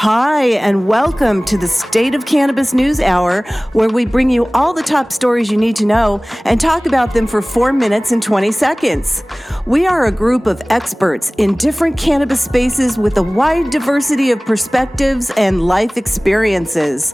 Hi, and welcome to the State of Cannabis News Hour, where we bring you all the top stories you need to know and talk about them for four minutes and 20 seconds. We are a group of experts in different cannabis spaces with a wide diversity of perspectives and life experiences.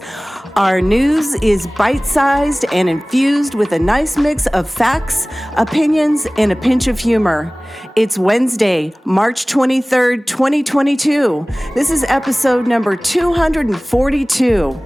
Our news is bite sized and infused with a nice mix of facts, opinions, and a pinch of humor. It's Wednesday, March 23rd, 2022. This is episode number 242.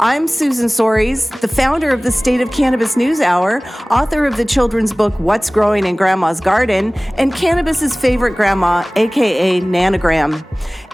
I'm Susan Soares, the founder of the State of Cannabis News Hour, author of the children's book What's Growing in Grandma's Garden, and cannabis's favorite grandma, aka Nanogram.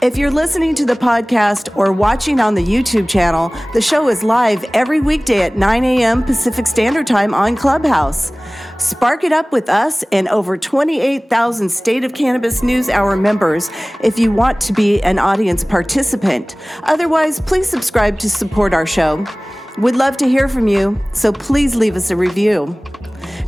If you're listening to the podcast or watching on the YouTube channel, the show is live every weekday at 9 a.m. Pacific Standard Time on Clubhouse. Spark it up with us and over 28,000 State of Cannabis News Hour members if you want to be an audience participant. Otherwise, please subscribe to support our show. We'd love to hear from you, so please leave us a review.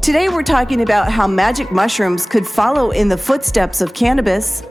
Today, we're talking about how magic mushrooms could follow in the footsteps of cannabis.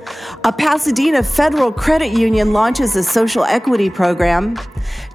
A Pasadena federal credit union launches a social equity program.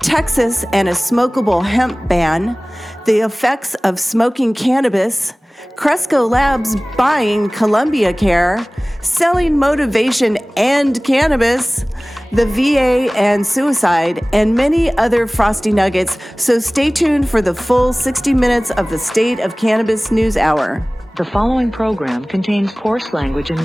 Texas and a smokable hemp ban. The effects of smoking cannabis. Cresco Labs buying Columbia Care, selling motivation and cannabis, the VA and suicide, and many other frosty nuggets. So stay tuned for the full 60 minutes of the State of Cannabis News Hour. The following program contains coarse language and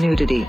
nudity.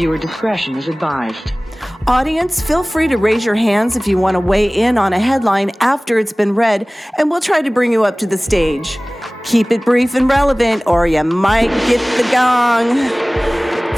Viewer discretion is advised. Audience, feel free to raise your hands if you want to weigh in on a headline after it's been read, and we'll try to bring you up to the stage. Keep it brief and relevant, or you might get the gong.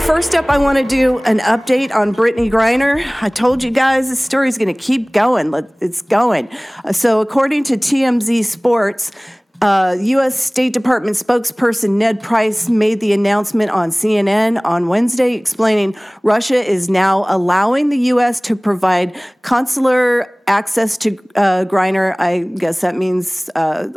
First up, I want to do an update on Brittney Griner. I told you guys this story is going to keep going. It's going. So, according to TMZ Sports, uh, U.S. State Department spokesperson Ned Price made the announcement on CNN on Wednesday, explaining Russia is now allowing the U.S. to provide consular access to uh, Griner. I guess that means uh,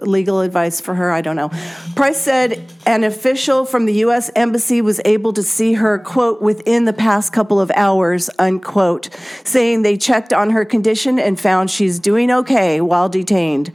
legal advice for her. I don't know. Price said an official from the U.S. Embassy was able to see her, quote, within the past couple of hours, unquote, saying they checked on her condition and found she's doing okay while detained.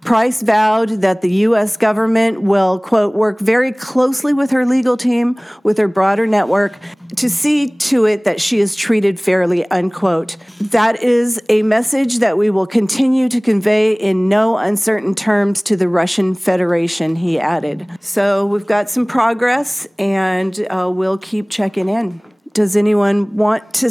Price vowed that the U.S. government will, quote, work very closely with her legal team, with her broader network, to see to it that she is treated fairly, unquote. That is a message that we will continue to convey in no uncertain terms to the Russian Federation, he added. So we've got some progress and uh, we'll keep checking in. Does anyone want to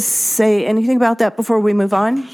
say anything about that before we move on?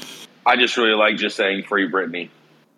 I just really like just saying free Brittney.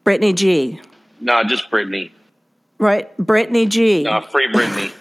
Brittney G. No, just Brittney. Right, Brittney G. No, free Brittney.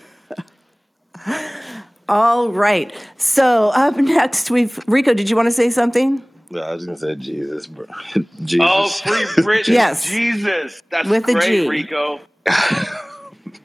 All right. So up next, we've Rico. Did you want to say something? No, I was gonna say Jesus, bro. Oh, Jesus. Oh, free Brittney. Yes. Jesus. That's With a great, G.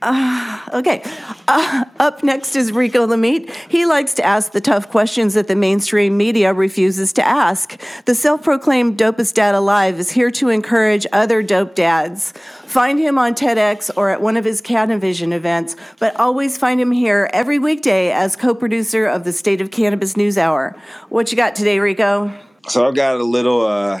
Rico. Okay. Uh, up next is Rico Lamitte. He likes to ask the tough questions that the mainstream media refuses to ask. The self proclaimed dopest dad alive is here to encourage other dope dads. Find him on TEDx or at one of his Canavision events, but always find him here every weekday as co producer of the State of Cannabis News Hour. What you got today, Rico? So I've got a little. uh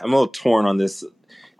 I'm a little torn on this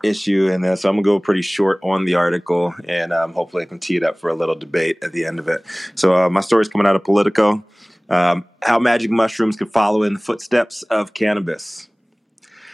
issue, and uh, so I'm gonna go pretty short on the article, and um, hopefully I can tee it up for a little debate at the end of it. So uh, my story's coming out of Politico. Um, how magic mushrooms can follow in the footsteps of cannabis.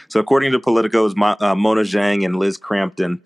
So according to Politico's uh, Mona Zhang and Liz Crampton,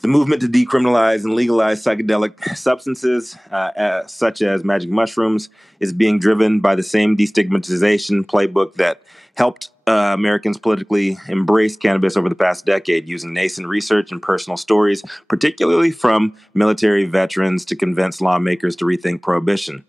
the movement to decriminalize and legalize psychedelic substances, uh, uh, such as magic mushrooms, is being driven by the same destigmatization playbook that helped uh, Americans politically embraced cannabis over the past decade, using nascent research and personal stories, particularly from military veterans, to convince lawmakers to rethink prohibition.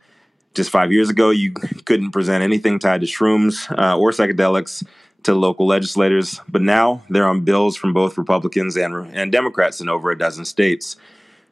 Just five years ago, you couldn't present anything tied to shrooms uh, or psychedelics to local legislators, but now they're on bills from both Republicans and, and Democrats in over a dozen states.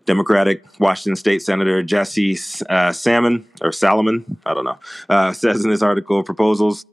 Democratic Washington State Senator Jesse uh, Salmon or Salomon, I don't know, uh, says in this article proposals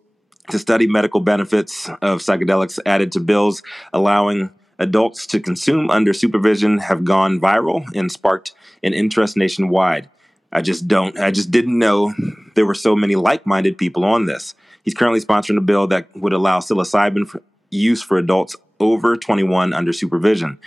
to study medical benefits of psychedelics added to bills allowing adults to consume under supervision have gone viral and sparked an interest nationwide. I just don't, I just didn't know there were so many like minded people on this. He's currently sponsoring a bill that would allow psilocybin for use for adults over 21 under supervision.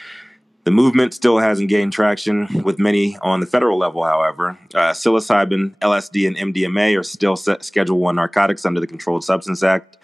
The movement still hasn't gained traction with many on the federal level, however. Uh, psilocybin, LSD, and MDMA are still Schedule 1 narcotics under the Controlled Substance Act,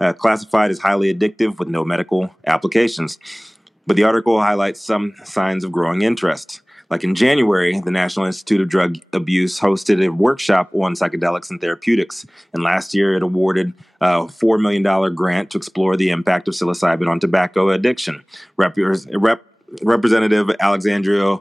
uh, classified as highly addictive with no medical applications. But the article highlights some signs of growing interest. Like in January, the National Institute of Drug Abuse hosted a workshop on psychedelics and therapeutics. And last year, it awarded a $4 million grant to explore the impact of psilocybin on tobacco addiction. Rep- Rep- Representative Alexandria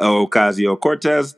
Ocasio Cortez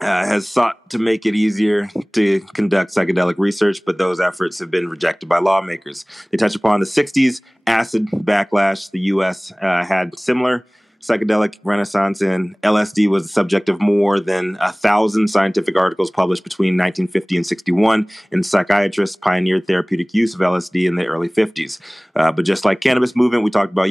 uh, has sought to make it easier to conduct psychedelic research, but those efforts have been rejected by lawmakers. They touch upon the 60s acid backlash. The U.S. Uh, had similar psychedelic renaissance and LSD was the subject of more than a thousand scientific articles published between 1950 and 61, and psychiatrists pioneered therapeutic use of LSD in the early 50s. Uh, but just like cannabis movement we talked about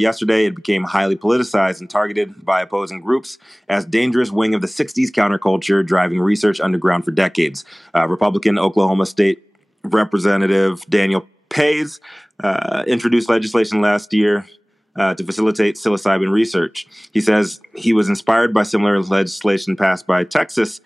yesterday, it became highly politicized and targeted by opposing groups as dangerous wing of the 60s counterculture, driving research underground for decades. Uh, Republican Oklahoma State Representative Daniel Paes uh, introduced legislation last year uh, to facilitate psilocybin research. He says he was inspired by similar legislation passed by Texas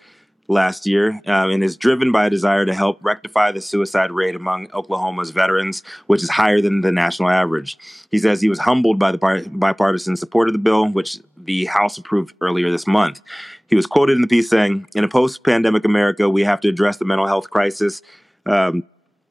last year um, and is driven by a desire to help rectify the suicide rate among Oklahoma's veterans, which is higher than the national average. He says he was humbled by the bipartisan support of the bill, which the House approved earlier this month. He was quoted in the piece saying, In a post pandemic America, we have to address the mental health crisis. Um,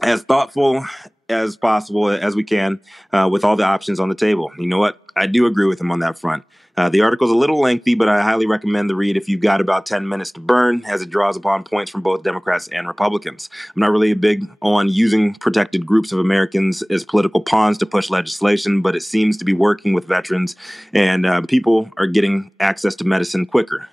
as thoughtful as possible as we can uh, with all the options on the table. You know what? I do agree with him on that front. Uh, the article is a little lengthy, but I highly recommend the read if you've got about 10 minutes to burn, as it draws upon points from both Democrats and Republicans. I'm not really big on using protected groups of Americans as political pawns to push legislation, but it seems to be working with veterans, and uh, people are getting access to medicine quicker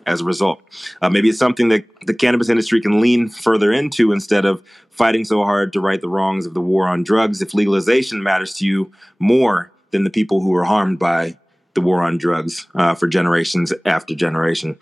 as a result. Uh, maybe it's something that the cannabis industry can lean further into instead of fighting so hard to right the wrongs of the war on drugs. If legalization matters to you more than the people who were harmed by the war on drugs uh, for generations after generation.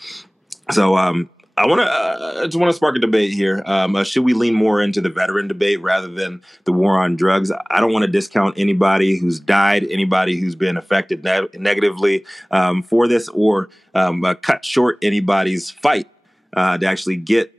So um, I want to uh, just want to spark a debate here. Um, uh, should we lean more into the veteran debate rather than the war on drugs? I don't want to discount anybody who's died, anybody who's been affected ne- negatively um, for this, or um, uh, cut short anybody's fight uh, to actually get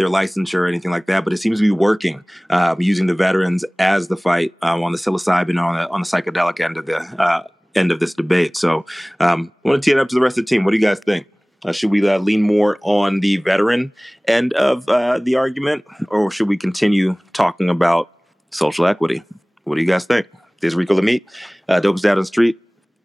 their licensure or anything like that. But it seems to be working um, using the veterans as the fight um, on the psilocybin on the on the psychedelic end of the uh, end of this debate. So um, I want to tee it up to the rest of the team. What do you guys think? Uh, should we uh, lean more on the veteran end of uh, the argument, or should we continue talking about social equity? What do you guys think? This is Rico Lamitte, uh, Dopest Dad on the Street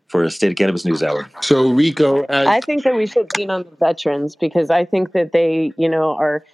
for a State of Cannabis News Hour. So, Rico, as- I think that we should lean on the veterans because I think that they, you know, are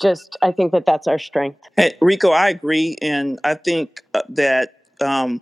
just, I think that that's our strength. Hey, Rico, I agree. And I think uh, that. Um,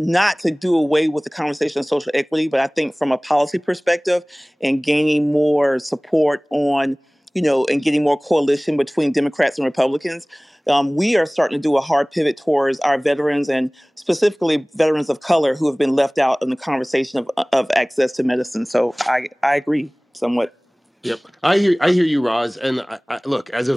not to do away with the conversation of social equity, but I think from a policy perspective and gaining more support on, you know, and getting more coalition between Democrats and Republicans, um, we are starting to do a hard pivot towards our veterans and specifically veterans of color who have been left out in the conversation of, of access to medicine. So I, I agree somewhat. Yep, I hear I hear you, Roz. And I, I, look, as a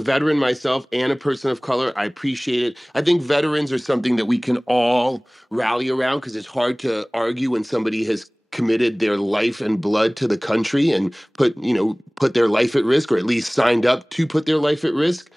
veteran myself and a person of color, I appreciate it. I think veterans are something that we can all rally around because it's hard to argue when somebody has committed their life and blood to the country and put you know put their life at risk, or at least signed up to put their life at risk.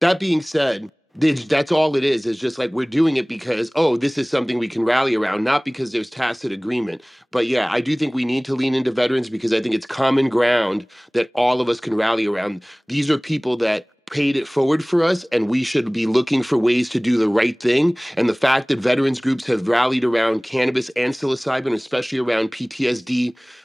That being said, that's all it is. Is just like we're doing it because oh this is something we can rally around not because there's tacit agreement. But yeah i do think we need to lean into veterans because i think it's common ground that all of us can rally around. These are people that paid it forward for us and we should be looking for ways to do the right thing. And the fact that veterans groups have rallied around cannabis and psilocybin especially around ptsd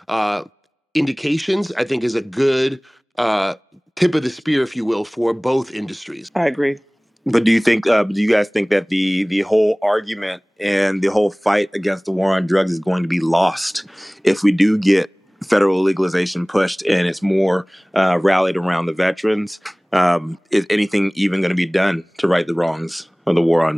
uh, indications i think is a good uh, tip of the spear if you will for both industries. I agree But do you think? Uh, do you guys think that the the whole argument and the whole fight against the war on drugs is going to be lost if we do get federal legalization pushed and it's more uh, rallied around the veterans? Um, is anything even going to be done to right the wrongs of the war on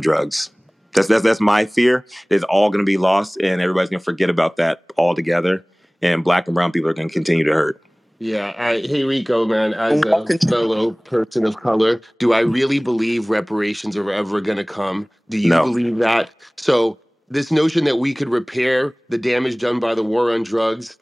drugs? That's that's that's my fear. It's all going to be lost, and everybody's going to forget about that altogether. And black and brown people are going to continue to hurt. Yeah. I, hey, Rico, man, as a fellow person of color, do I really believe reparations are ever going to come? Do you No. believe that? So, this notion that we could repair the damage done by the war on drugs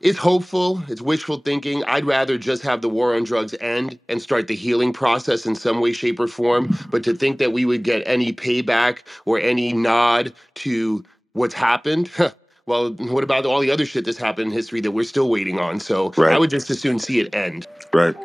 is hopeful. It's wishful thinking. I'd rather just have the war on drugs end and start the healing process in some way, shape, or form. But to think that we would get any payback or any nod to what's happened, well, what about all the other shit that's happened in history that we're still waiting on? So I would just as soon see it end. Right.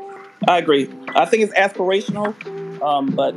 I agree. I think it's aspirational, um, but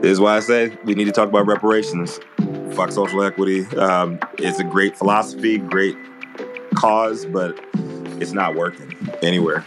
This is why I say we need to talk about reparations. Fuck social equity. Um, it's a great philosophy, great cause, but it's not working anywhere.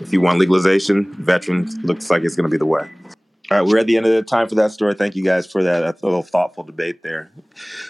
If you want legalization, veterans looks like it's going to be the way. All right, we're at the end of the time for that story. Thank you guys for that, little thoughtful debate there.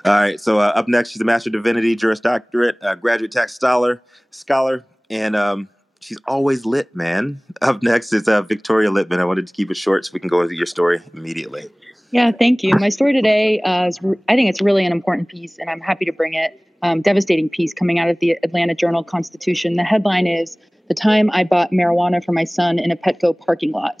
All right, so uh, up next, she's a Master of Divinity, Juris Doctorate, uh, graduate tax scholar, scholar, and um, she's always lit, man. Up next is uh, Victoria Litman. I wanted to keep it short so we can go into your story immediately. Yeah, thank you. My story today, uh, is, re- I think it's really an important piece, and I'm happy to bring it. Um, devastating piece coming out of the Atlanta Journal Constitution. The headline is The Time I Bought Marijuana for My Son in a Petco Parking Lot.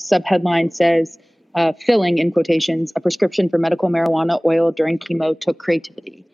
Subheadline says, uh, Filling, in quotations, a prescription for medical marijuana oil during chemo took creativity.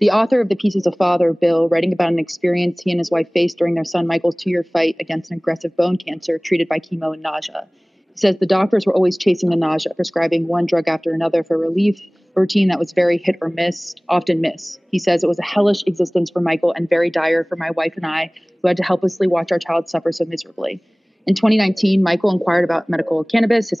The author of the piece is a father, Bill, writing about an experience he and his wife faced during their son Michael's two year fight against an aggressive bone cancer treated by chemo and nausea. He says the doctors were always chasing the nausea, prescribing one drug after another for relief, a routine that was very hit or miss, often miss. He says it was a hellish existence for Michael and very dire for my wife and I, who had to helplessly watch our child suffer so miserably. In 2019, Michael inquired about medical cannabis. His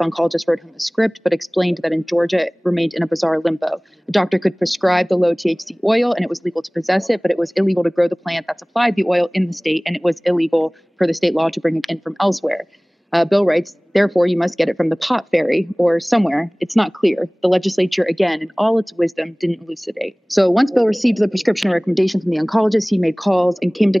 oncologist wrote him a script, but explained that in Georgia it remained in a bizarre limbo. A doctor could prescribe the low THC oil, and it was legal to possess it, but it was illegal to grow the plant that supplied the oil in the state, and it was illegal per the state law to bring it in from elsewhere. Uh, Bill writes, therefore, you must get it from the pot fairy or somewhere. It's not clear. The legislature, again, in all its wisdom, didn't elucidate. So once Bill received the prescription recommendation from the oncologist, he made calls and came to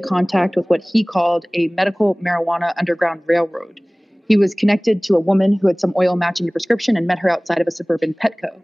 contact with what he called a medical marijuana underground railroad. He was connected to a woman who had some oil matching the prescription and met her outside of a suburban Petco.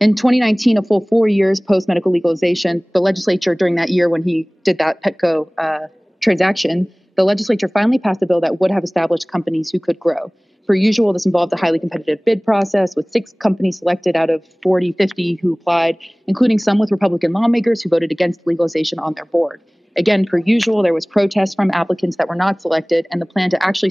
In 2019, a full four years post medical legalization, the legislature, during that year when he did that Petco uh, transaction, the legislature finally passed a bill that would have established companies who could grow. Per usual, this involved a highly competitive bid process with six companies selected out of 40, 50 who applied, including some with Republican lawmakers who voted against legalization on their board. Again, per usual, there was protest from applicants that were not selected, and the plan to actually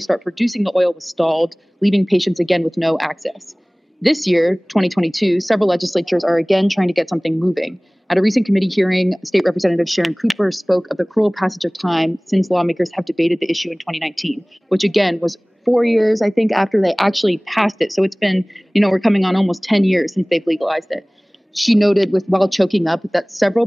start producing the oil was stalled, leaving patients again with no access. This year, 2022, several legislatures are again trying to get something moving. At a recent committee hearing, State Representative Sharon Cooper spoke of the cruel passage of time since lawmakers have debated the issue in 2019, which again was four years, I think, after they actually passed it. So it's been, you know, we're coming on almost 10 years since they've legalized it. She noted, with while choking up, that several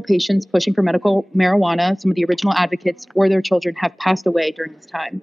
patients pushing for medical marijuana, some of the original advocates or their children, have passed away during this time.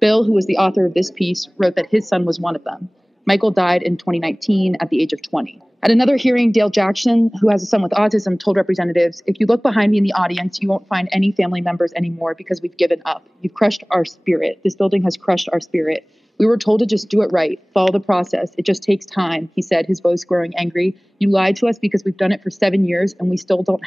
Bill, who was the author of this piece, wrote that his son was one of them. Michael died in 2019 at the age of 20. At another hearing, Dale Jackson, who has a son with autism, told representatives If you look behind me in the audience, you won't find any family members anymore because we've given up. You've crushed our spirit. This building has crushed our spirit. We were told to just do it right, follow the process. It just takes time, he said, his voice growing angry. You lied to us because we've done it for seven years and we still don't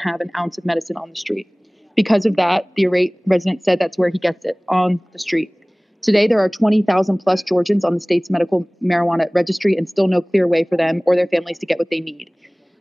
have an ounce of medicine on the street. Because of that, the irate resident said that's where he gets it on the street. Today, there are 20,000 plus Georgians on the state's medical marijuana registry and still no clear way for them or their families to get what they need.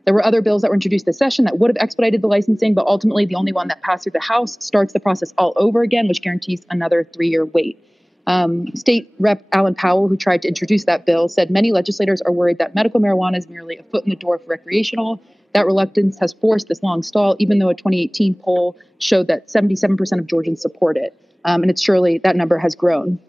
There were other bills that were introduced this session that would have expedited the licensing, but ultimately, the only one that passed through the House starts the process all over again, which guarantees another three year wait. Um, State Rep Alan Powell, who tried to introduce that bill, said many legislators are worried that medical marijuana is merely a foot in the door for recreational. That reluctance has forced this long stall, even though a 2018 poll showed that 77% of Georgians support it. Um, and it's surely that number has grown.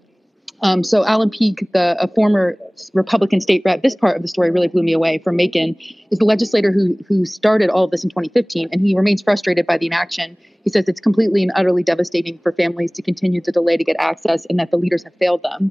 Um, so Allen Peake, the a former Republican state rep, this part of the story really blew me away from Macon, is the legislator who who started all of this in 2015, and he remains frustrated by the inaction. He says it's completely and utterly devastating for families to continue to delay to get access, and that the leaders have failed them.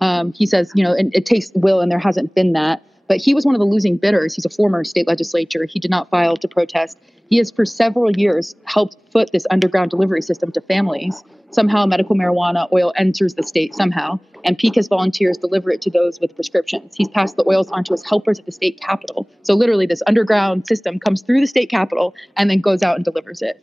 Um, he says, you know, and it takes will, and there hasn't been that. But he was one of the losing bidders. He's a former state legislature. He did not file to protest. He has, for several years, helped foot this underground delivery system to families. Somehow, medical marijuana oil enters the state somehow, and PCAST volunteers deliver it to those with prescriptions. He's passed the oils on to his helpers at the state capitol. So, literally, this underground system comes through the state capitol and then goes out and delivers it.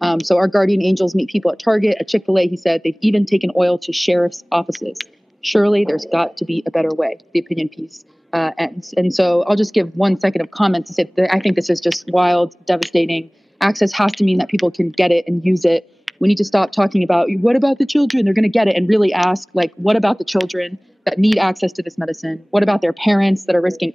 Um, so, our guardian angels meet people at Target, at Chick fil A. He said they've even taken oil to sheriff's offices. Surely there's got to be a better way, the opinion piece uh, ends. And so I'll just give one second of comment to say that I think this is just wild, devastating. Access has to mean that people can get it and use it. We need to stop talking about what about the children? They're going to get it and really ask, like, what about the children that need access to this medicine? What about their parents that are risking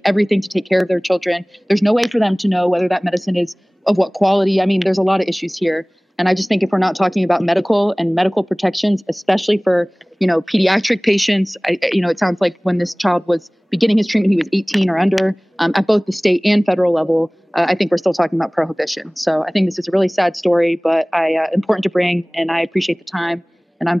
everything to take care of their children? There's no way for them to know whether that medicine is of what quality. I mean, there's a lot of issues here. And I just think if we're not talking about medical and medical protections, especially for you know pediatric patients, I, you know it sounds like when this child was beginning his treatment, he was 18 or under um, at both the state and federal level. Uh, I think we're still talking about prohibition. So I think this is a really sad story, but I uh, important to bring, and I appreciate the time. And I'm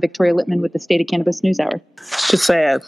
Victoria Litman with the State of Cannabis News Hour. It's just sad.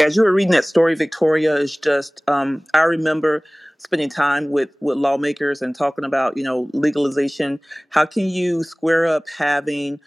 As you were reading that story, Victoria, is just um, I remember spending time with with lawmakers and talking about you know legalization how can you square up having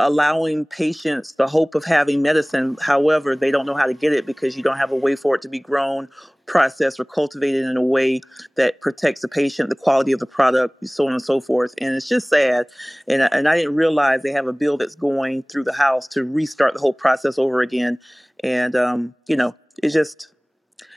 allowing patients the hope of having medicine however they don't know how to get it because you don't have a way for it to be grown processed or cultivated in a way that protects the patient the quality of the product so on and so forth. And it's just sad. And, and i didn't realize they have a bill that's going through the house to restart the whole process over again. And um, you know it's just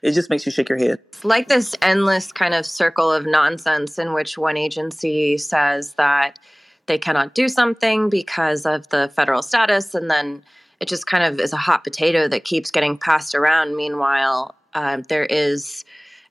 it just makes you shake your head. It's like this endless kind of circle of nonsense in which one agency says that they cannot do something because of the federal status, and then it just kind of is a hot potato that keeps getting passed around. Meanwhile, uh, there is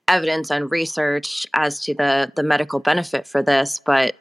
evidence and research as to the the medical benefit for this, but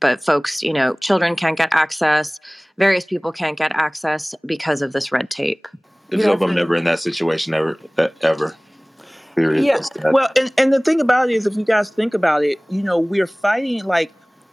but folks, you know, children can't get access. Various people can't get access because of this red tape. It's hope I'm never in that situation ever. Ever. Period. Yes. Well, and, and the thing about it is, if you guys think about it, you know, we're fighting like,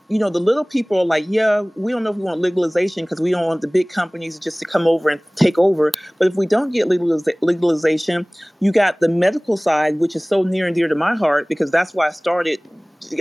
you know, the little people are like, yeah, we don't know if we want legalization because we don't want the big companies just to come over and take over. But if we don't get legalization, you got the medical side, which is so near and dear to my heart because that's why I started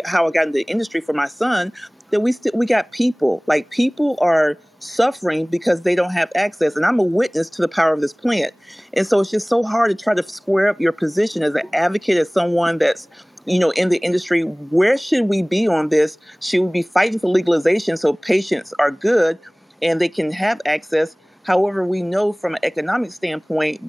how I got into the industry for my son. That we still we got people like people are suffering because they don't have access. And I'm a witness to the power of this plant. And so it's just so hard to try to square up your position as an advocate, as someone that's you know in the industry. Where should we be on this? Should we be fighting for legalization so patients are good and they can have access? However we know from an economic standpoint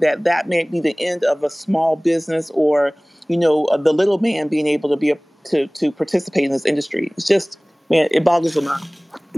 that that may be the end of a small business or you know uh, the little man being able to be a, to to participate in this industry. It's just man it boggles the mind.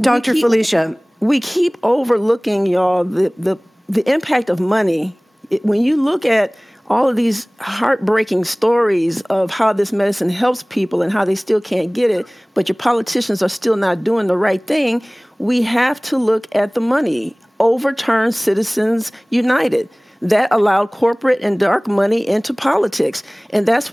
Dr felicia we keep overlooking y'all the the, the impact of money it, when you look at all of these heartbreaking stories of how this medicine helps people and how they still can't get it, but your politicians are still not doing the right thing, we have to look at the money. Overturn Citizens United that allowed corporate and dark money into politics. And that's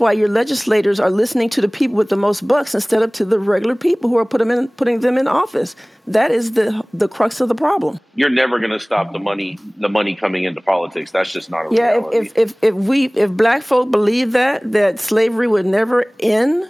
why your legislators are listening to the people with the most bucks instead of to the regular people who are put them in, putting them in office. That is the the crux of the problem. You're never going to stop the money the money coming into politics. That's just not a yeah, reality. If, if, if, if we if black folk believe that that slavery would never end,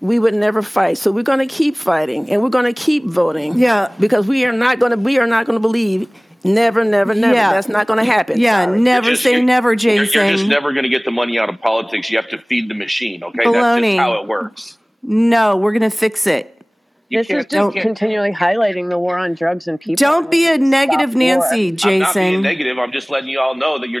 we would never fight. So we're going to keep fighting and we're going to keep voting. Yeah, because we are not going to we are not going to believe Never, never, never. Yeah. That's not going to happen. Yeah, Sorry. never just, say never, Jason. You're, you're, just never going to get the money out of politics. You have to feed the machine. Okay, Baloney. that's just how it works. No, we're going to fix it. You this is just continually highlighting the war on drugs and people. Don't be a negative Nancy, war. Jason. I'm not being negative. I'm just letting you all know that you're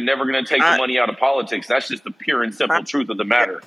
never going to take I, the money out of politics. That's just the pure and simple I, truth of the matter.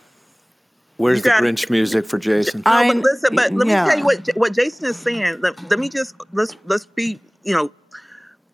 Where's the Grinch music for Jason? No, but listen, but let yeah. me tell you what what Jason is saying. Let, let me just let's let's be you know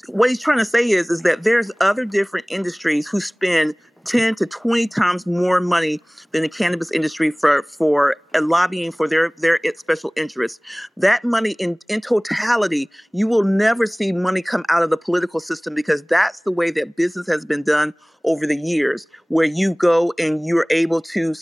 what he's trying to say is is that there's other different industries who spend 10 to 20 times more money than the cannabis industry for for uh, lobbying for their their special interests that money in in totality you will never see money come out of the political system because that's the way that business has been done over the years where you go and you're able to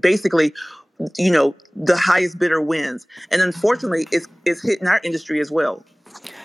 basically you know the highest bidder wins. And unfortunately it's it's hitting our industry as well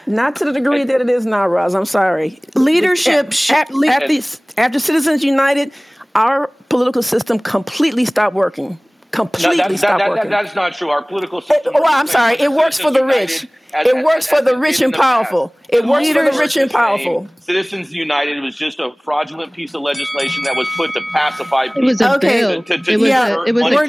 Not to the degree that it is now, Roz. I'm sorry. Leadership. After, after, after Citizens United, our political system completely stopped working. Completely no, that, stopped that, working. That, that's not true. Our political system. It, well, I'm sorry. It works for the rich. As, it works as, for the rich and powerful. It works for the rich and powerful. Citizens United was just a fraudulent piece of legislation that was put to pacify people. It was a okay. bill. To, to, it was, yeah, it was money a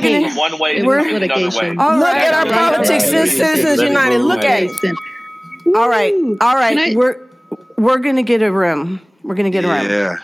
case. one way it to was another litigation. way. Look at our politics since Citizens United. Look at it. All right, all right. I, we're we're gonna get a room. We're gonna get a room. Yeah.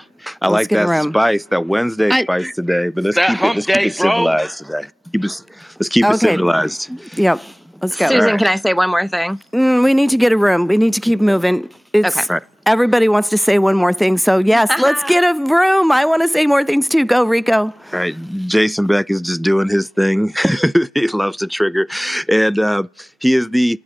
I Let's like that spice, that Wednesday I- spice today. But let's keep it, let's keep day, it bro. civilized today. Keep it, let's keep it civilized. Yep. Let's go. Susan, right. can I say one more thing? Mm, we need to get a room. We need to keep moving. It's Okay. Right. everybody wants to say one more thing. So yes, let's get a room. I want to say more things too. Go, Rico. All right, Jason Beck is just doing his thing. he loves to trigger, and uh, he is the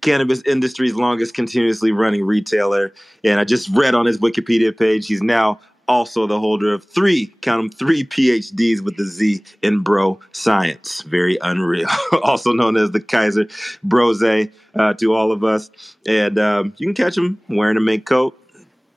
cannabis industry's longest continuously running retailer. And I just read on his Wikipedia page, he's now also the holder of three, count them, three PhDs with the Z in bro science. Very unreal. also known as the Kaiser Brose uh, to all of us. And um, you can catch him wearing a mink coat,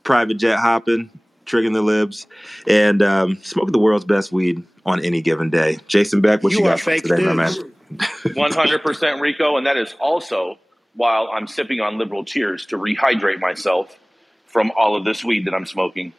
private jet hopping, triggering the libs, and um, smoking the world's best weed on any given day. Jason Beck, what you, You got for us fake today, my man? 100% Rico, and that is also while I'm sipping on liberal tears to rehydrate myself from all of this weed that I'm smoking.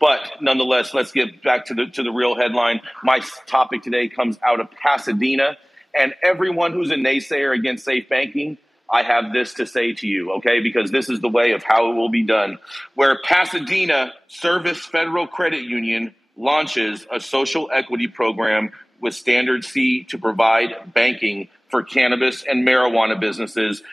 But nonetheless, let's get back to the to the real headline. My topic today comes out of Pasadena, and everyone who's a naysayer against safe banking, I have this to say to you, okay? Because this is the way of how it will be done. Where Pasadena Service Federal Credit Union launches a social equity program with StandardC to provide banking for cannabis and marijuana businesses.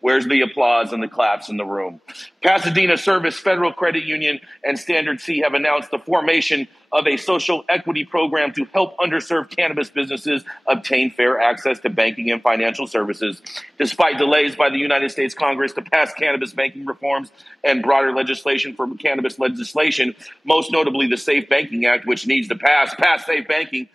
Where's the applause and the claps in the room? Pasadena Service Federal Credit Union and StandardC have announced the formation of a social equity program to help underserved cannabis businesses obtain fair access to banking and financial services. Despite delays by the United States Congress to pass cannabis banking reforms and broader legislation for cannabis legislation, most notably the Safe Banking Act, which needs to pass, pass safe banking,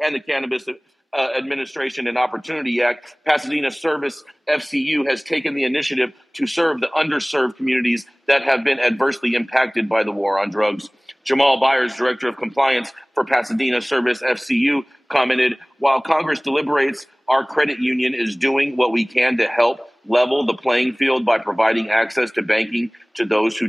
and the Cannabis uh, Administration and Opportunity Act, Pasadena Service FCU has taken the initiative to serve the underserved communities that have been adversely impacted by the war on drugs. Jamal Byers, Director of Compliance for Pasadena Service FCU, commented While Congress deliberates, our credit union is doing what we can to help level the playing field by providing access to banking to those who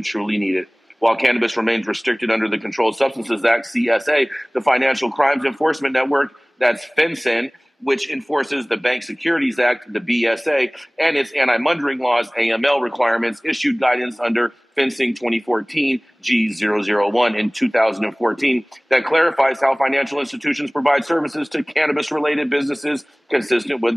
truly need it. While cannabis remains restricted under the Controlled Substances Act, CSA, the Financial Crimes Enforcement Network, that's FinCEN, which enforces the Bank Securities Act, the BSA, and its anti-money laws, AML requirements, issued guidance under FinCEN 2014 G001 in 2014 that clarifies how financial institutions provide services to cannabis-related businesses consistent with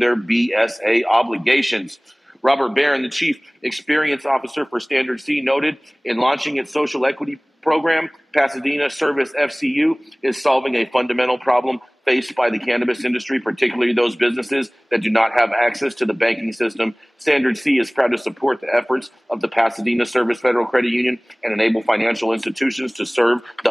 their BSA obligations. Robert Barron, the Chief Experience Officer for StandardC, noted in launching its social equity program, Pasadena Service FCU is solving a fundamental problem faced by the cannabis industry, particularly those businesses that do not have access to the banking system. StandardC is proud to support the efforts of the Pasadena Service Federal Credit Union and enable financial institutions to serve the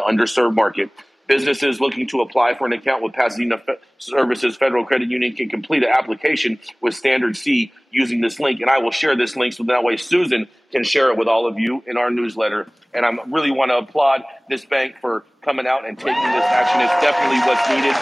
underserved market. Businesses looking to apply for an account with Pasadena Fe- Services Federal Credit Union can complete an application with StandardC using this link. And I will share this link so that way Susan can share it with all of you in our newsletter. And I really want to applaud this bank for coming out and taking this action. is definitely what's needed.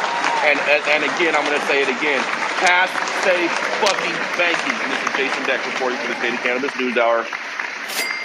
And, and, and again, I'm going to say it again. Pass safe fucking banking. And this is Jason Beck reporting for the State of Cannabis News Hour.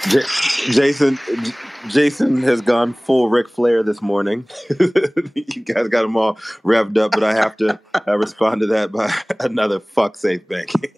J- Jason, J- Jason has gone full Ric Flair this morning. you guys got him all revved up, but I have to uh, respond to that by another fuck safe banking.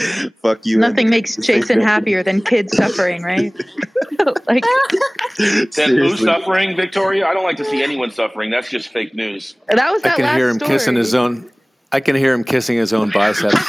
fuck you. Nothing makes Jason happier than kids suffering, right? like Then who's suffering, Victoria? I don't like to see anyone suffering. That's just fake news. that was I can last hear him story. kissing his own. I can hear him kissing his own biceps. off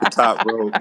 the top rope.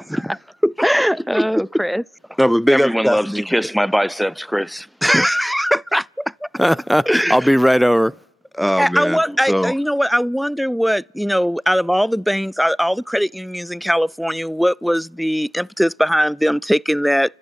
oh, Chris. No, but big Everyone loves to kiss my biceps, Chris. I'll be right over. Oh I, I, man. won- I, So- I- you know what? I wonder what you know. Out of all the banks, all the credit unions in California, what was the impetus behind them taking that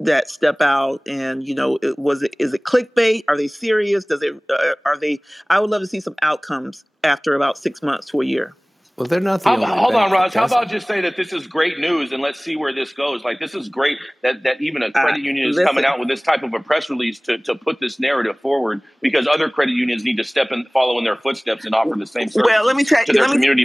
that step out? And you know, it, was it is it clickbait? Are they serious? Does it? Uh, are they? I would love to see some outcomes after about six months to a year. Well, they're not the How only. hold on, that Roz. How about just say that this is great news and let's see where this goes? Like, this is great that, that even a credit Uh, union is listen. coming out with this type of a press release to, to put this narrative forward because other credit unions need to step and follow in their footsteps and offer the same service Well, let me tell to their me, community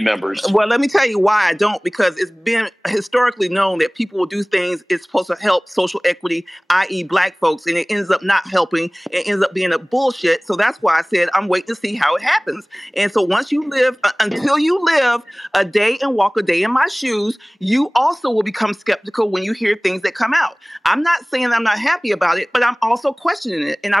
members. well, let me tell you why I don't. Because it's been historically known that people will do things it's supposed to help social equity, i.e., black folks, and it ends up not helping. It ends up being a bullshit. So that's why I said I'm waiting to see how it happens. And so once you live, uh, until you live a day and walk a day in my shoes, you also will become skeptical when you hear things that come out. I'm not saying I'm not happy about it, but I'm also questioning it, and I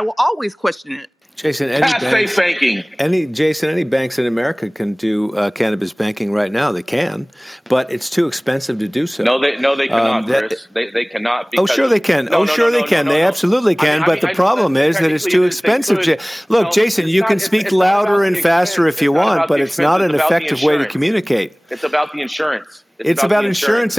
will always question it. Jason, any banks, banking. any Jason, any banks in America can do uh, cannabis banking right now. They can, but it's too expensive to do so. No, they no, they cannot, Um, that-. They, they cannot. Oh, sure they can. No, oh, no, sure no, they can. they absolutely I can. mean- I but mean, the I problem is that it's too it is- they expensive. could. Look, Jason, you not- can speak it's not louder and faster if you want, but it's not an It's effective way to communicate. It's about the insurance. It's, about, insurance,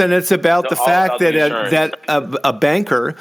and it's about the fact that the a, insurance. that a banker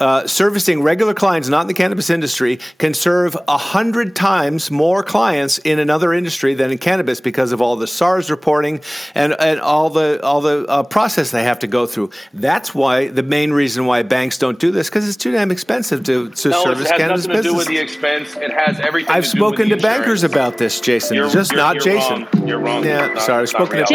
uh, servicing regular clients, not in the cannabis industry, can serve a hundred times more clients in another industry than in cannabis because of all the SARS reporting and, and all the all the uh, process they have to go through. That's why the main reason why banks don't do this because it's too damn expensive to, to no, it service has cannabis nothing to do with the expense. It has everything. I've to do with spoken the to bankers about this, Jason. You're- just you're- not you're Jason. wrong. You're wrong. Yeah, It's not- sorry. I've spoken to reality.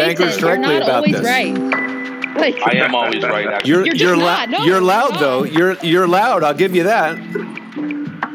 bankers Jason, you're directly not about this. right. Like, I am always right. Actually. You're You're you're, just lou- not. No, you're you're loud not. though. You're you're loud. I'll give you that.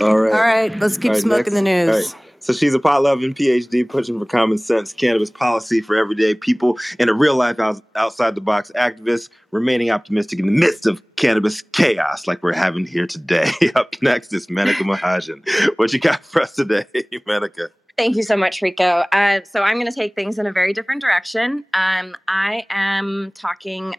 All right. All right, let's keep All right, smoking next. the news. All right. So she's a pot loving PhD pushing for common sense cannabis policy for everyday people and a real life out- outside the box activist remaining optimistic in the midst of cannabis chaos like we're having here today. Up next is Menaka Mahajan. What you got for us today, Menaka? Thank you so much, Rico. Uh, so I'm going to take things in a very different direction. Um, I am talking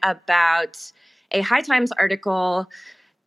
about a High Times article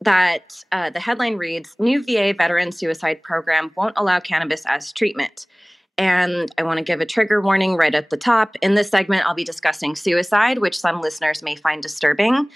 that uh, the headline reads New VA veteran suicide program won't allow cannabis as treatment. And I want to give a trigger warning right at the top. In this segment, I'll be discussing suicide, which some listeners may find disturbing.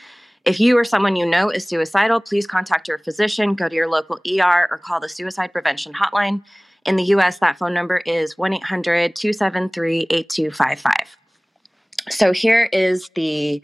If you or someone you know is suicidal, please contact your physician, go to your local ER, or call the suicide prevention hotline. In the US, that phone number is 1 800 273 8255. So here is the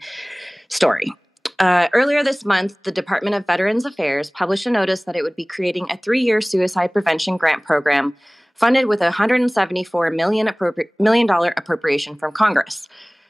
story. Uh, earlier this month, the Department of Veterans Affairs published a notice that it would be creating a three year suicide prevention grant program funded with a 174 million, appropri- million dollar appropriation from Congress.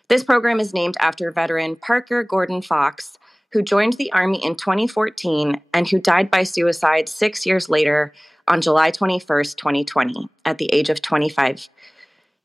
This program is named after veteran Parker Gordon Fox, who joined the Army in 2014 and who died by suicide six years later on July 21st, 2020, at the age of 25.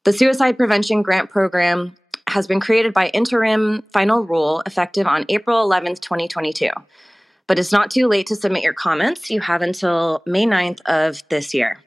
The Suicide Prevention Grant Program has been created by interim final rule effective on April 11th, 2022. But it's not too late to submit your comments. You have until May 9th of this year.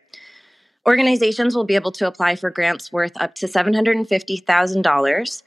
Organizations will be able to apply for grants worth up to $750,000,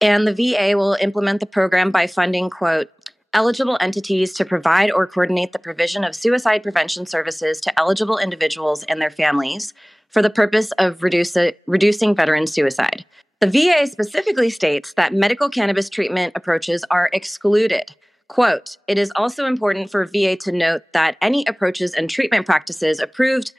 and the VA will implement the program by funding, quote, eligible entities to provide or coordinate the provision of suicide prevention services to eligible individuals and their families for the purpose of reduce, reducing veteran suicide. The VA specifically states that medical cannabis treatment approaches are excluded. Quote, it is also important for VA to note that any approaches and treatment practices approved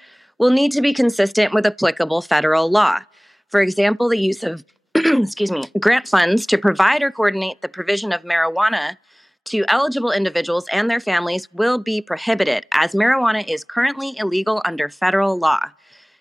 will need to be consistent with applicable federal law. For example, the use of, excuse me, grant funds to provide or coordinate the provision of marijuana to eligible individuals and their families will be prohibited, as marijuana is currently illegal under federal law.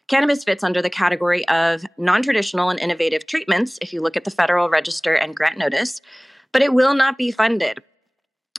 Cannabis fits under the category of non traditional and innovative treatments if you look at the Federal Register and grant notice, but it will not be funded.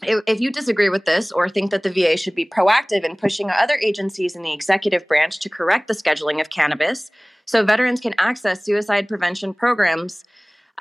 If if you disagree with this or think that the VA should be proactive in pushing other agencies in the executive branch to correct the scheduling of cannabis so veterans can access suicide prevention programs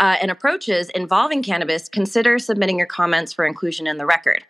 uh, and approaches involving cannabis, consider submitting your comments for inclusion in the record.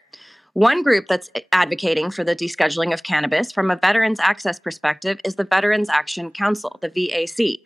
One group that's advocating for the descheduling of cannabis from a veterans access perspective is the Veterans Action Council, the VAC.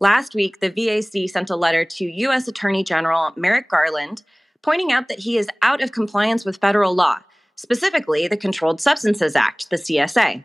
Last week, the VAC sent a letter to U.S. Attorney General Merrick Garland pointing out that he is out of compliance with federal law, specifically the Controlled Substances Act, the CSA.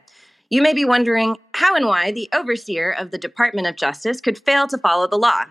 You may be wondering how and why the overseer of the Department of Justice could fail to follow the law.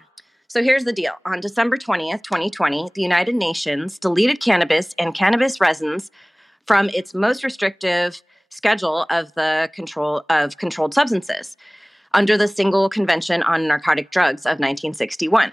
So here's the deal. On December 20th, 2020, the United Nations deleted cannabis and cannabis resins from its most restrictive schedule of the control of controlled substances under the Single Convention on Narcotic Drugs of 1961.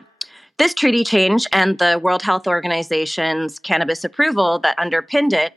This treaty change and the World Health Organization's cannabis approval that underpinned it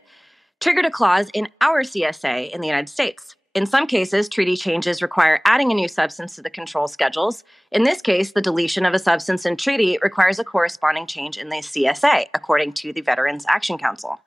triggered a clause in our CSA in the United States. In some cases, treaty changes require adding a new substance to the control schedules. In this case, the deletion of a substance in treaty requires a corresponding change in the CSA, according to the Veterans Action Council.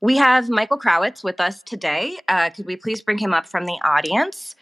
We have Michael Krawitz with us today. Uh, could we please bring him up from the audience?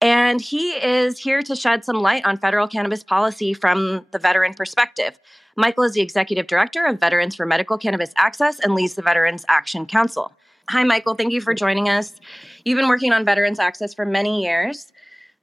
And he is here to shed some light on federal cannabis policy from the veteran perspective. Michael is the executive director of Veterans for Medical Cannabis Access and leads the Veterans Action Council. Hi, Michael. Thank you for joining us. You've been working on Veterans Access for many years.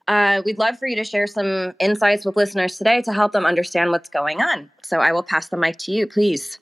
Uh, we'd love for you to share some insights with listeners today to help them understand what's going on. So I will pass the mic to you, please.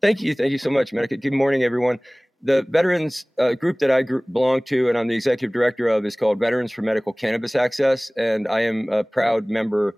Thank you. Thank you so much, Menaka. Good morning, everyone. The veterans uh, group that I belong to and I'm the executive director of is called Veterans for Medical Cannabis Access. And I am a proud member,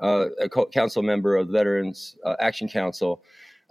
uh, a council member of the Veterans uh, Action Council.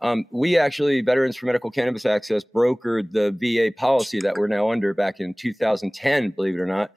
Um, we actually, Veterans for Medical Cannabis Access, brokered the VA policy that we're now under back in 2010, believe it or not.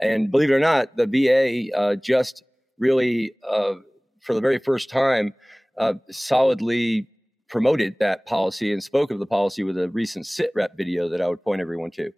And believe it or not, the VA uh, just really, uh, for the very first time, uh, solidly promoted that policy and spoke of the policy with a recent sit rep video that I would point everyone to.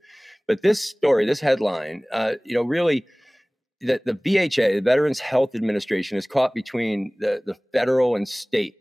But this story, this headline, uh, you know, really, the, the VHA, the Veterans Health Administration, is caught between the, the federal and state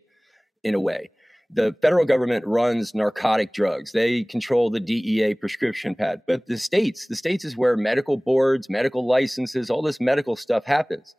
in a way the federal government runs narcotic drugs. They control the DEA prescription pad. But the states, the states is where medical boards, medical licenses, all this medical stuff happens.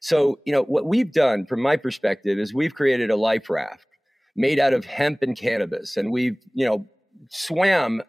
So, you know, what we've done from my perspective is we've created a life raft made out of hemp and cannabis. And we've, you know, swam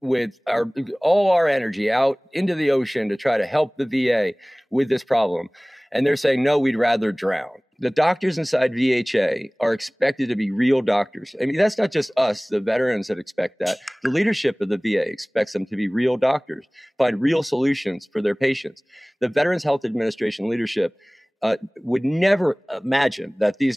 with our all our energy out into the ocean to try to help the VA with this problem. And they're saying, no, we'd rather drown the doctors inside VHA are expected to be real doctors. I mean, that's not just us, the veterans that expect that. The leadership of the VA expects them to be real doctors, find real solutions for their patients. The Veterans Health Administration leadership uh, would never imagine that these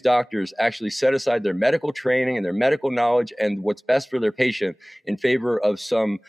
doctors actually set aside their medical training and their medical knowledge and what's best for their patient in favor of some,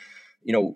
you know,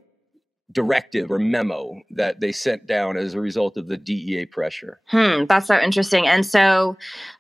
directive or memo that they sent down as a result of the DEA pressure. Hmm, that's so interesting. And so,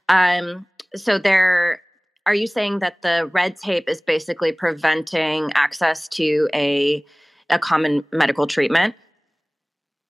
um, so there, are you saying that the red tape is basically preventing access to a a common medical treatment?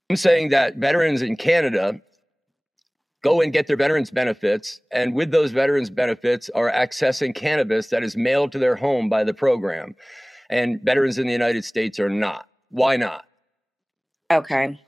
I'm saying that veterans in Canada go and get their veterans benefits, and with those veterans benefits are accessing cannabis that is mailed to their home by the program, and veterans in the United States are not. Why not? Okay.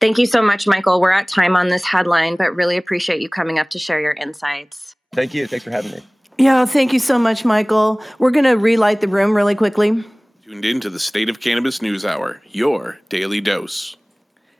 Thank you so much, Michael. We're at time on this headline, but really appreciate you coming up to share your insights. Thank you. Thanks for having me. Yeah, thank you so much, Michael. We're going to relight the room really quickly. Tuned in to the State of Cannabis News Hour, your daily dose.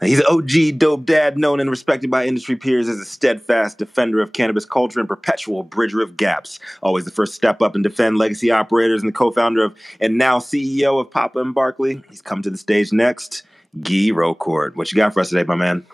Now, he's an OG dope dad, known and respected by industry peers as a steadfast defender of cannabis culture and perpetual bridger of gaps. Always the first step up and defend legacy operators and the co-founder of and now CEO of Papa and Barkley. He's come to the stage next. Guy Rocourt. What you got for us today, my man?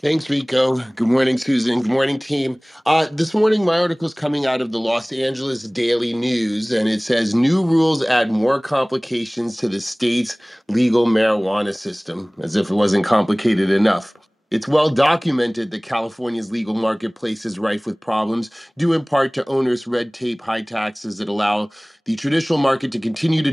Thanks, Rico. Good morning, Susan. Good morning, team. Uh, this morning, my article is coming out of the Los Angeles Daily News, and it says new rules add more complications to the state's legal marijuana system, as if it wasn't complicated enough. It's well documented that California's legal marketplace is rife with problems, due in part to onerous red tape, high taxes that allow the traditional market to continue to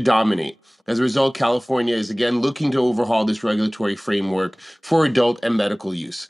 dominate. As a result, California is again looking to overhaul this regulatory framework for adult and medical use.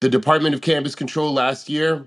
The Department of Cannabis Control last year,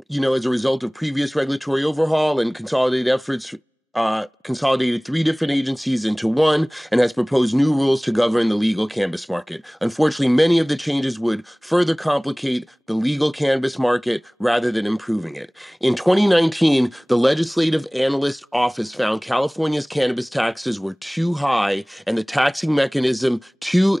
you know, as a result of previous regulatory overhaul and consolidated efforts uh, consolidated three different agencies into one and has proposed new rules to govern the legal cannabis market. Unfortunately, many of the changes would further complicate the legal cannabis market rather than improving it. In 2019, the Legislative Analyst Office found California's cannabis taxes were too high and the taxing mechanism too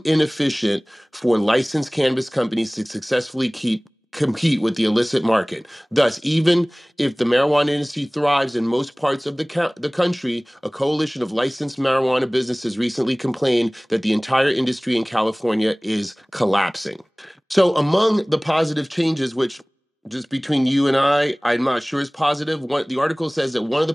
inefficient for licensed cannabis companies to successfully keep compete with the illicit market. Thus, even if the marijuana industry thrives in most parts of the, the country, a coalition of licensed marijuana businesses recently complained that the entire industry in California is collapsing. So, among the positive changes, which just between you and I, I'm not sure is positive. One, the article says that one of the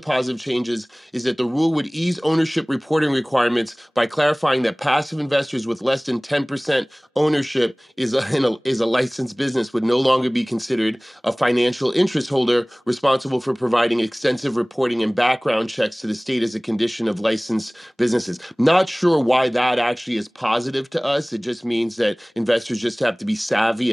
positive changes is that the rule would ease ownership reporting requirements by clarifying that passive investors with less than 10% ownership is a, is a licensed business would no longer be considered a financial interest holder responsible for providing extensive reporting and background checks to the state as a condition of licensed businesses. Not sure why that actually is positive to us. It just means that investors just have to be savvy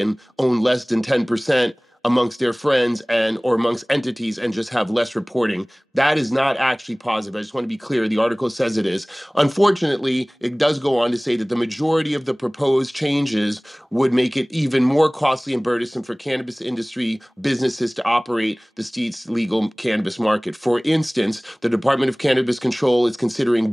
and own less than 10% amongst their friends and or amongst entities and just have less reporting. That is not actually positive. I just want to be clear. The article says it is. Unfortunately, it does go on to say that the majority of the proposed changes would make it even more costly and burdensome for cannabis industry businesses to operate the state's legal cannabis market. For instance, the Department of Cannabis Control is considering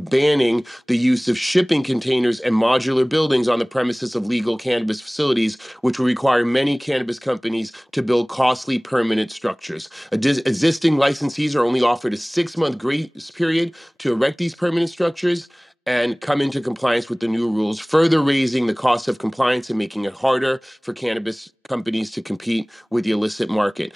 banning the use of shipping containers and modular buildings on the premises of legal cannabis facilities, which will require many cannabis companies to build build costly permanent structures. existing licensees are only offered a six month grace period to erect these permanent structures and come into compliance with the new rules, further raising the cost of compliance and making it harder for cannabis companies to compete with the illicit market.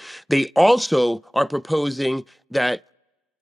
They also are proposing that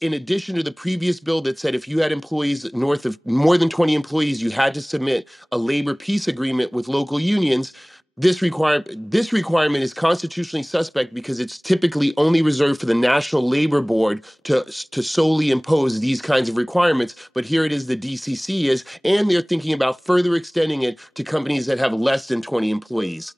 in addition to the previous bill that said if you had employees north of more than 20 employees, you had to submit a labor peace agreement with local unions, this require this requirement is constitutionally suspect because it's typically only reserved for the National Labor Board to to solely impose these kinds of requirements. But here it is, the DCC is, and they're thinking about further extending it to companies that have less than 20 employees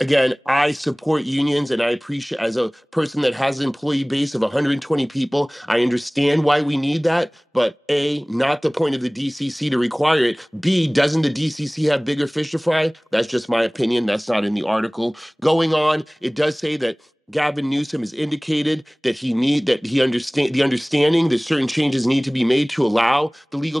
again, I support unions and I appreciate as a person that has an employee base of 120 people, I understand why we need that, but A, not the point of the DCC to require it. B, doesn't the DCC have bigger fish to fry? That's just my opinion. That's not in the article. Going on, it does say that Gavin Newsom has indicated that he need that he understand the understanding that certain changes need to be made to allow the legal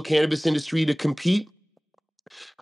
cannabis industry to compete.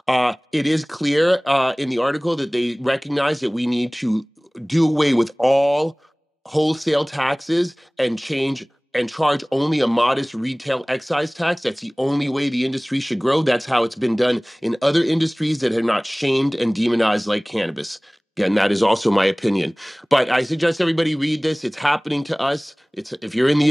Uh, it is clear uh, in the article that they recognize that we need to do away with all wholesale taxes and change and charge only a modest retail excise tax. That's the only way the industry should grow. That's how it's been done in other industries that have not shamed and demonized like cannabis. Again, that is also my opinion. But I suggest everybody read this. It's happening to us. It's if you're in the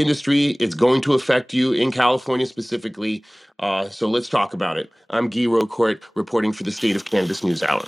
industry, it's going to affect you in California specifically. Uh, so let's talk about it. I'm Guy Rocourt reporting for the State of Cannabis News Hour.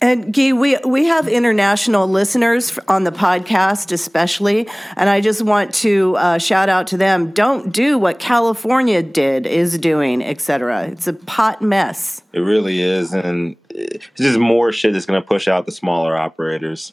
And Guy, we, we have international listeners on the podcast, especially, and I just want to uh, shout out to them. Don't do what California did, is doing, etc. It's a pot mess. It really is, and it's just more shit that's going to push out the smaller operators.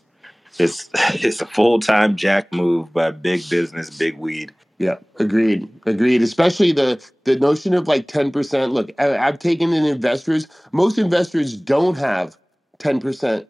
It's it's a full time jack move by big business, big weed. Yeah, agreed, agreed. Especially the the notion of like ten percent. Look, I, I've taken in investors. Most investors don't have 10%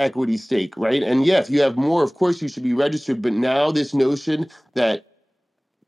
equity stake, right? And yeah, if you have more, of course you should be registered. But now this notion that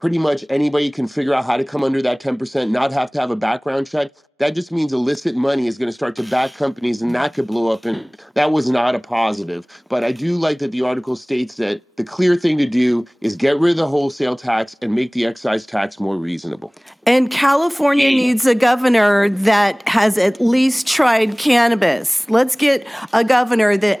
pretty much anybody can figure out how to come under that 10%, not have to have a background check, that just means illicit money is going to start to back companies and that could blow up. And that was not a positive. But I do like that the article states that the clear thing to do is get rid of the wholesale tax and make the excise tax more reasonable. And California needs a governor that has at least tried cannabis. Let's get a governor that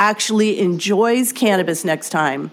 actually enjoys cannabis next time.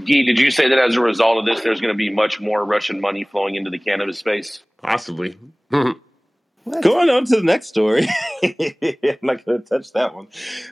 Guy, did you say that as a result of this, there's going to be much more Russian money flowing into the cannabis space? Possibly. Going on to the next story. I'm not going to touch that one.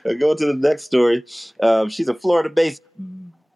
Uh, going to the next story. Um, she's a Florida based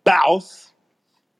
bouse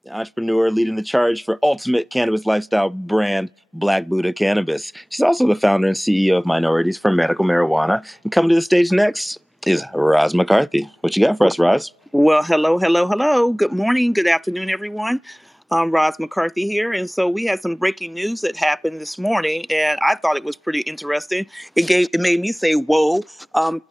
entrepreneur leading the charge for ultimate cannabis lifestyle brand Black Buddha Cannabis. She's also the founder and CEO of Minorities for Medical Marijuana. And coming to the stage next is Roz McCarthy. What you got for us, Roz? Well, hello, hello, hello. Good morning, good afternoon, everyone. Um, Roz McCarthy here. And so we had some breaking news that happened this morning, and I thought it was pretty interesting. It gave it made me say, whoa. Um,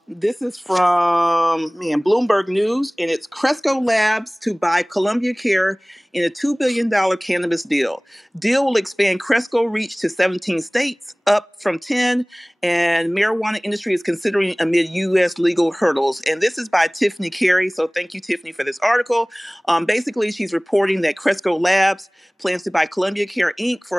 this is from man, Bloomberg News, and it's Cresco Labs to buy Columbia Care in a $2 billion cannabis deal. Deal will expand Cresco reach to 17 states, up from 10, and marijuana industry is considering amid U.S. legal hurdles. And this is by Tiffany Kary. So thank you, Tiffany, for this article. Um, basically, she's reporting that Cresco Labs plans to buy Columbia Care Inc. for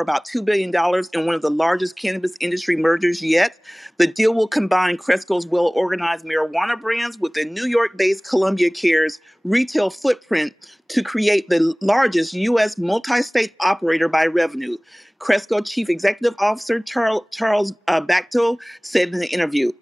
about $2 billion in one of the largest cannabis industry mergers yet. The deal will combine Cresco's well organized marijuana brands with the New York based Columbia Care's retail footprint to create the largest U.S. multi state operator by revenue. Cresco Chief Executive Officer Charles, uh, Bachtell said in the interview.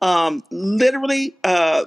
Um, literally, uh,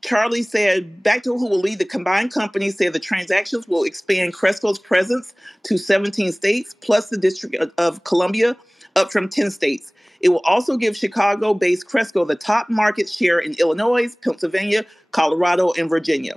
Charlie said Bachtell, who will lead the combined company, said the transactions will expand Cresco's presence to 17 states plus the District of Columbia, up from 10 states. It will also give Chicago based Cresco the top market share in Illinois, Pennsylvania, Colorado, and Virginia.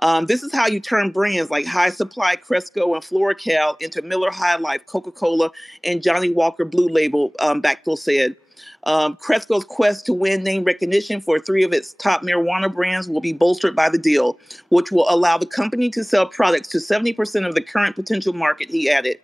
Um, this is how you turn brands like High Supply, Cresco, and FloraCal into Miller High Life, Coca Cola, and Johnnie Walker Blue Label, um, Bachtell said. Um, Cresco's quest to win name recognition for three of its top marijuana brands will be bolstered by the deal, which will allow the company to sell products to 70% of the current potential market, he added.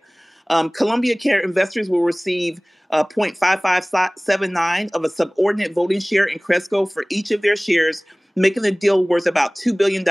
Um, Columbia Care investors will receive uh, 0.5579 of a subordinate voting share in Cresco for each of their shares making the deal worth about $2 billion,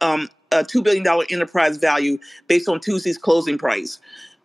um, a $2 billion enterprise value based on Tuesday's closing price.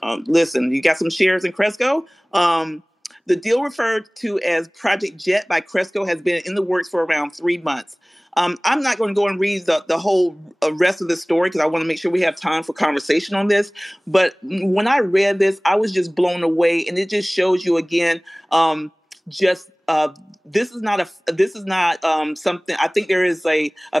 Um, listen, you got some shares in Cresco. Um, the deal referred to as Project Jet by Cresco has been in the works for around three months. Um, I'm not going to go and read the, the whole uh, rest of the story because I want to make sure we have time for conversation on this. But when I read this, I was just blown away, and it just shows you again um, just uh, this is not a this is not um, something. I think there is a, a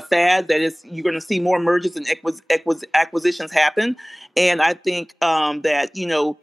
fad that is you're going to see more mergers and acquis, acquis, acquisitions happen, and I think um, that you know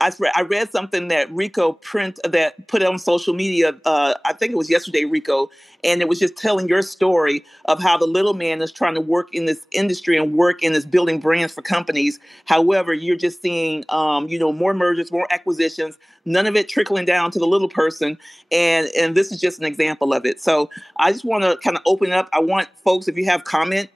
I I read something that Rico print that put on social media. Uh, I think it was yesterday, Rico, and it was just telling your story of how the little man is trying to work in this industry and work in this building brands for companies. However, you're just seeing, um, you know, more mergers, more acquisitions. None of it trickling down to the little person, and and this is just an example of it. So I just want to kind of open up. I want folks, if you have comment,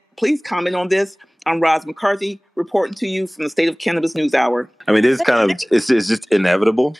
please comment on this. I'm Roz McCarthy reporting to you from the State of Cannabis News Hour. I mean, this is kind of it's, it's just inevitable,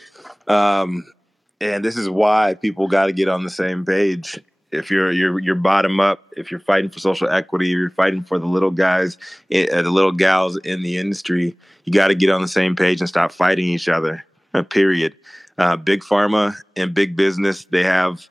um, and this is why people got to get on the same page. If you're you're you're bottom up, if you're fighting for social equity, if you're fighting for the little guys, uh, the little gals in the industry, you got to get on the same page and stop fighting each other. Uh, period. Uh, big pharma and big business, they have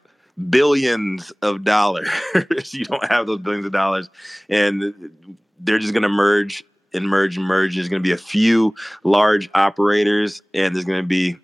billions of dollars. you don't have those billions of dollars, and they're just going to merge and merge and merge. There's going to be a few large operators, and there's going to be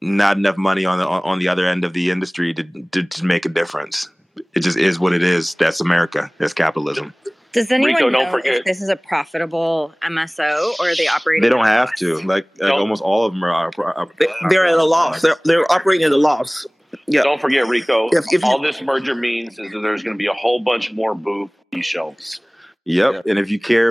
not enough money on the on the other end of the industry to, to, to make a difference. It just is what it is. That's America. That's capitalism. Does anyone Rico, know if this is a profitable MSO or are they operating? They don't have to. Like, like almost all of them are. are, are they're at a loss. They're, they're operating at a loss. Yeah. Don't forget, Rico. If, if all you, this merger means is that there's going to be a whole bunch more booth shelves. Yep. Yeah. And if you care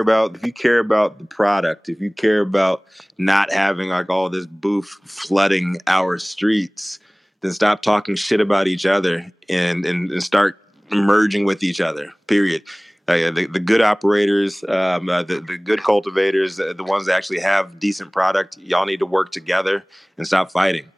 about if you care about the product, if you care about not having like all this booth flooding our streets, then stop talking shit about each other and and, and start merging with each other. Period. Uh, the, the good operators, um, uh, the, the good cultivators, uh, the ones that actually have decent product, y'all need to work together and stop fighting.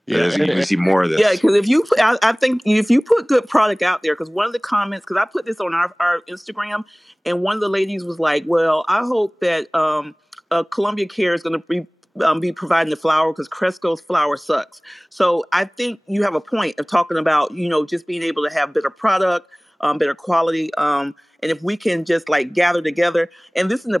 Yeah, you can see more of this. Yeah, because if you, I, I, think if you put good product out there, because one of the comments, because I put this on our, our Instagram, and one of the ladies was like, "Well, I hope that um, uh, Columbia Care is going to be um, be providing the flour because Cresco's flour sucks." So I think you have a point of talking about you know just being able to have better product, um, better quality, um, and if we can just like gather together, and this is a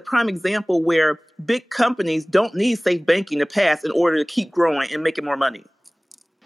prime example where big companies don't need safe banking to pass in order to keep growing and making more money.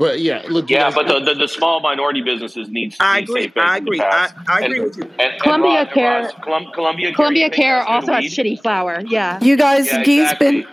But yeah, look. Yeah, but the, the, the, small minority businesses need. I agree. I agree. I, I, agree and, with you. And, Columbia and Care. Roz, Columbia, Columbia Care also has shitty flour. Yeah. You guys, yeah, Guy's exactly.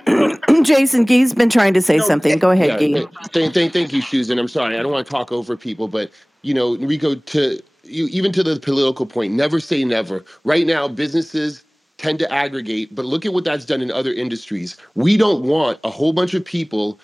been Jason Gee's been trying to say no, something. Go ahead, yeah, Guy. Thank, thank, thank you, Susan. I'm sorry. I don't want to talk over people, but you know, Rico, to you, even to the political point, never say never. Right now, businesses tend to aggregate, but look at what that's done in other industries. We don't want a whole bunch of people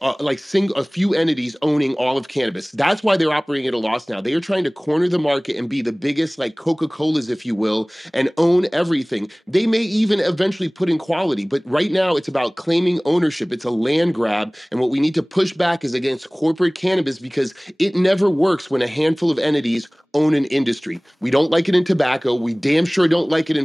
uh, like single a few entities owning all of cannabis. That's why they're operating at a loss now. They are trying to corner the market and be the biggest like Coca-Colas if you will and own everything. They may even eventually put in quality, but right now it's about claiming ownership. It's a land grab and what we need to push back is against corporate cannabis because it never works when a handful of entities own an industry. We don't like it in tobacco, we damn sure don't like it in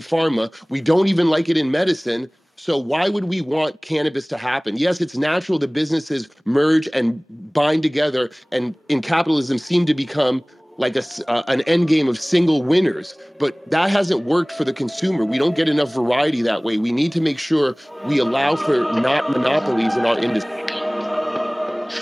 pharma, we don't even like it in medicine. So why would we want cannabis to happen? Yes, it's natural that businesses merge and bind together, and in capitalism seem to become like a, uh, an end game of single winners. But that hasn't worked for the consumer. We don't get enough variety that way. We need to make sure we allow for not monopolies in our industry.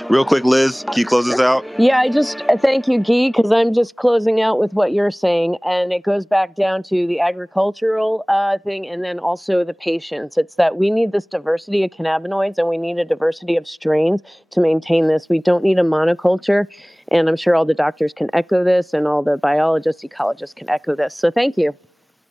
Real quick, Liz, can you close this out? Yeah, I just uh, thank you, Guy, because I'm just closing out with what you're saying, and it goes back down to the agricultural uh, thing, and then also the patients. It's that we need this diversity of cannabinoids, and we need a diversity of strains to maintain this. We don't need a monoculture, and I'm sure all the doctors can echo this, and all the biologists, ecologists can echo this. So thank you.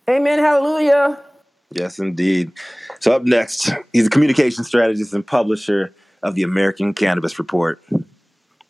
Amen. Hallelujah. Yes, indeed. So up next, he's a communication strategist and publisher of the American Cannabis Report.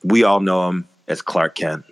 We all know him as Clark Kent.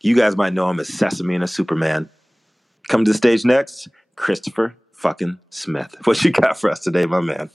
You guys might know him as Sesame and a Superman. Come to the stage next, Christopher fucking Smith. What you got for us today, my man?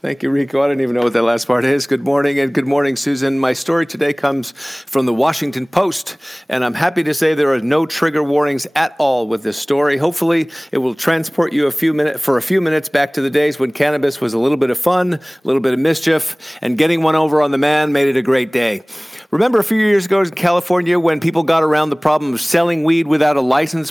Thank you, Rico. I don't even know what that last part is. Good morning and good morning, Susan. My story today comes from the Washington Post, and I'm happy to say there are no trigger warnings at all with this story. Hopefully, it will transport you a few minutes for a few minutes back to the days when cannabis was a little bit of fun, a little bit of mischief, and getting one over on the man made it a great day. Remember a few years ago in California when people got around the problem of selling weed without a license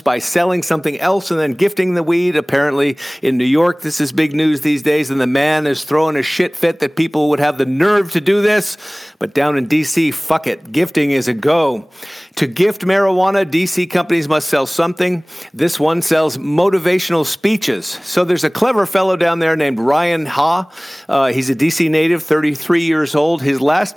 by selling something else and then gifting the weed? Apparently, in New York, this is big news these days, and the man is throwing a shit fit that people would have the nerve to do this. But down in DC, fuck it. Gifting is a go. To gift marijuana, DC companies must sell something. This one sells motivational speeches. So there's a clever fellow down there named Ryan Ha. Uh, he's a DC native, 33 years old. His last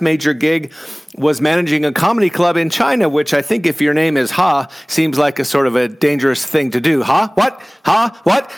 major gig was managing a comedy club in China, which I think if your name is Ha, seems like a sort of a dangerous thing to do. Ha? What? Ha? What?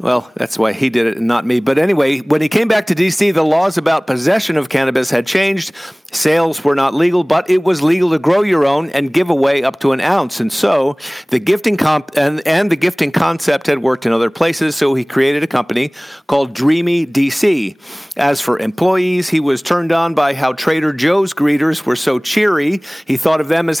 Well, that's why he did it and not me. But anyway, when he came back to DC, the laws about possession of cannabis had changed. Sales were not legal, but it was legal to grow your own and give away up to an ounce. And so the gifting comp and, and the gifting concept had worked in other places. So he created a company called Dreamy DC. As for employees, he was turned on by how Trader Joe's greeters were so cheery. He thought of them as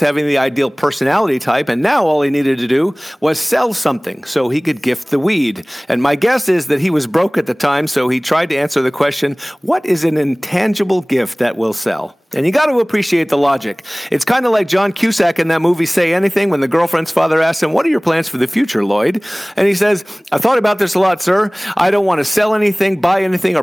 having the ideal personality type. And now all he needed to do was sell something so he could gift the weed. And my guess is that he was broke at the time. So he tried to answer the question what is an intangible gift that will sell? And you got to appreciate the logic. It's kind of like John Cusack in that movie Say Anything when the girlfriend's father asks him, What are your plans for the future, Lloyd? And he says, I thought about this a lot, sir. I don't want to sell anything, buy anything, or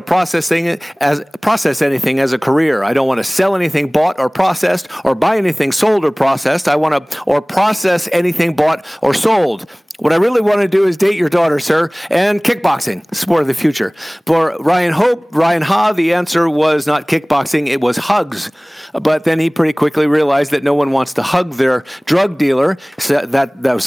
process, as, process anything as a career. I don't want to sell anything bought or processed, or buy anything sold or processed. I want to, or process anything bought or sold. What I really want to do is date your daughter, sir, and kickboxing, sport of the future. For Ryan Hope, Ryan Ha, the answer was not kickboxing, it was hugs. But then he pretty quickly realized that no one wants to hug their drug dealer. So that, that was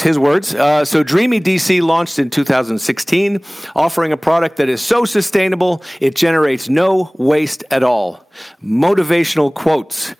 his words. Uh, so Dreamy DC launched in 2016, offering a product that is so sustainable, it generates no waste at all. Motivational quotes.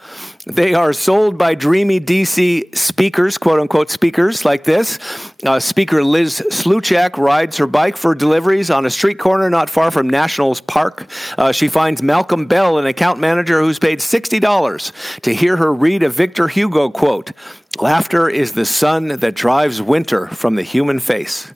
They are sold by Dreamy DC speakers, quote unquote speakers like this. Uh, speaker Liz Sluchak rides her bike for deliveries on a street corner not far from Nationals Park. Uh, she finds Malcolm Bell, an account manager who's paid $60 to hear her read a Victor Hugo quote Laughter is the sun that drives winter from the human face.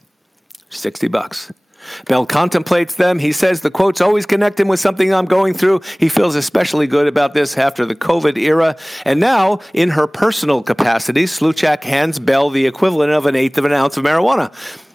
60 bucks. Bell contemplates them. He says the quotes always connect him with something I'm going through. He feels especially good about this after the COVID era. And now, in her personal capacity, Sluchak hands Bell the equivalent of an eighth of an ounce of marijuana.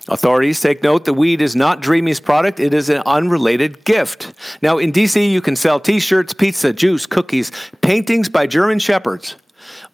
Authorities take note the weed is not Dreamy's product, it is an unrelated gift. Now, in DC, you can sell t shirts, pizza, juice, cookies, paintings by German Shepherds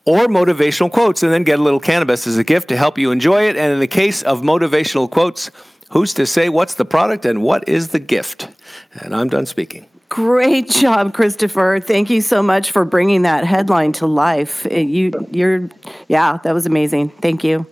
or motivational quotes, and then get a little cannabis as a gift to help you enjoy it. And in the case of motivational quotes, Who's to say what's the product and what is the gift? And I'm done speaking. Great job, Christopher. Thank you so much for bringing that headline to life. You, you're, yeah, that was amazing. Thank you.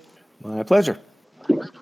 My pleasure.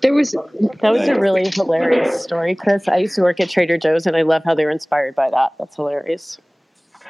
There was that was a really hilarious story, Chris. I used to work at Trader Joe's, and I love how they were inspired by that. That's hilarious.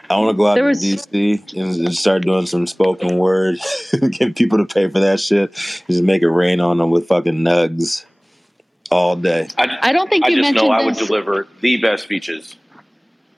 I want to go out There to was- DC and, and start doing some spoken word, get people to pay for that shit. Just make it rain on them with fucking nugs all day. I don't think I you just know mentioned I would this. deliver the best speeches.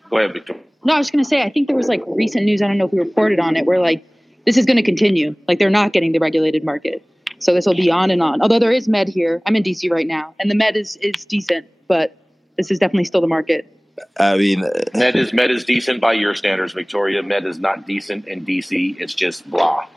Go ahead, Victor. No, I was going to say, I think there was like recent news. I don't know if we reported on it, where like this is going to continue. Like they're not getting the regulated market, so this will be on and on. Although there is med here, I'm in DC right now, and the med is is decent, but this is definitely still the market. I mean, uh, Med is Med is decent by your standards, Victoria. Med is not decent in DC. It's just blah.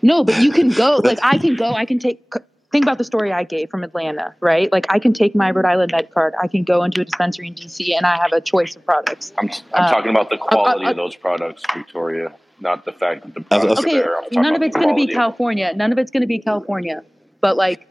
No, but you can go. Like I can go. I can take. Think about the story I gave from Atlanta, right? Like I can take my Rhode Island med card. I can go into a dispensary in DC, and I have a choice of products. I'm I'm Uh, talking about the quality uh, uh, of those products, Victoria, not the fact that the I was- products okay, are there. I'm none of it's going to be California. None of it's going to be California. But like,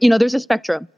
you know, there's a spectrum.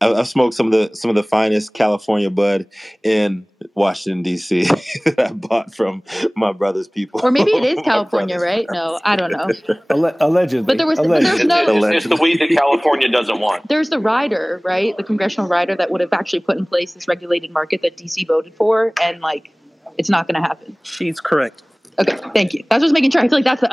I- I've smoked some of the some of the finest California bud in Washington D.C. that I bought from my brother's people. Or maybe it is California, right? No, I don't know. Alle- allegedly. But there was- but allegedly. there's no- It's, it's the weed that California doesn't want. There's the rider, right? The congressional rider that would have actually put in place this regulated market that DC voted for, and like, it's not going to happen. She's correct. Okay, thank you. That's just making sure. I feel like that's the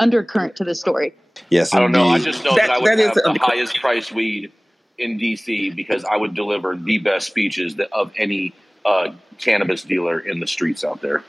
undercurrent to this story. Yes, I don't know. I just know that, That- I would that is have the- the highest priced weed in DC because I would deliver the best speeches that, of any uh, cannabis dealer in the streets out there.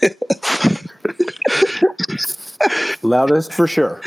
Loudest for sure.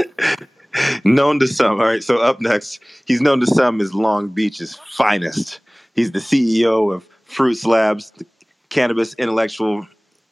known to some. All right, so up next, he's known to some as Long Beach's finest. He's the CEO of Fruits Labs, the cannabis intellectual,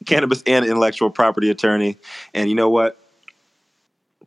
cannabis and intellectual property attorney. And you know what?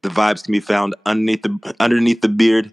The vibes can be found underneath the underneath the beard,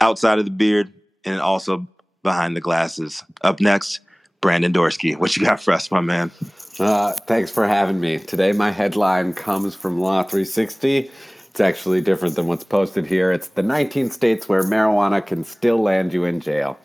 outside of the beard, and also behind the glasses. Up next, Brandon Dorsky. What you got for us, my man? Uh, thanks for having me. Today, my headline comes from Law 360. It's actually different than what's posted here. It's the 19 states where marijuana can still land you in jail.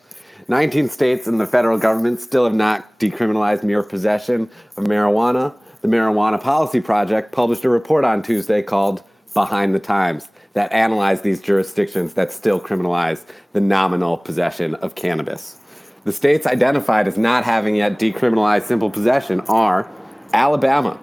19 states and the federal government still have not decriminalized mere possession of marijuana. The Marijuana Policy Project published a report on Tuesday called Behind the Times that analyzed these jurisdictions that still criminalize the nominal possession of cannabis. The states identified as not having yet decriminalized simple possession are Alabama,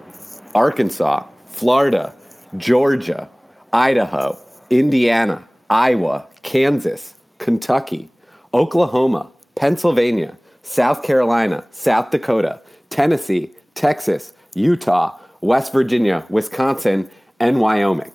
Arkansas, Florida, Georgia, Idaho, Indiana, Iowa, Kansas, Kentucky, Oklahoma, Pennsylvania, South Carolina, South Dakota, Tennessee, Texas, Utah, West Virginia, Wisconsin, and Wyoming.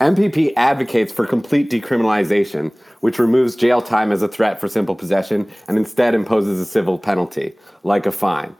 MPP advocates for complete decriminalization, which removes jail time as a threat for simple possession and instead imposes a civil penalty, like a fine.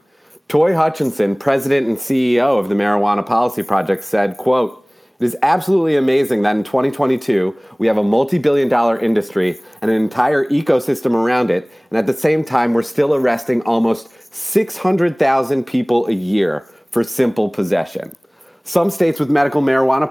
Toy Hutchinson, president and CEO of the Marijuana Policy Project, said, quote, it is absolutely amazing that in 2022 we have a multi-billion dollar industry and an entire ecosystem around it, and at the same time we're still arresting almost 600,000 people a year for simple possession. Some states with medical marijuana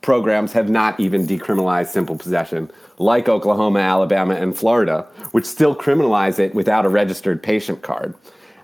programs have not even decriminalized simple possession, like Oklahoma, Alabama, and Florida, which still criminalize it without a registered patient card.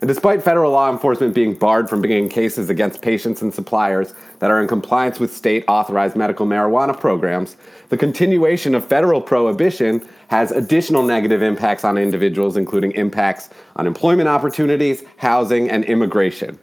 And despite federal law enforcement being barred from bringing cases against patients and suppliers that are in compliance with state authorized medical marijuana programs, the continuation of federal prohibition has additional negative impacts on individuals, including impacts on employment opportunities, housing, and immigration.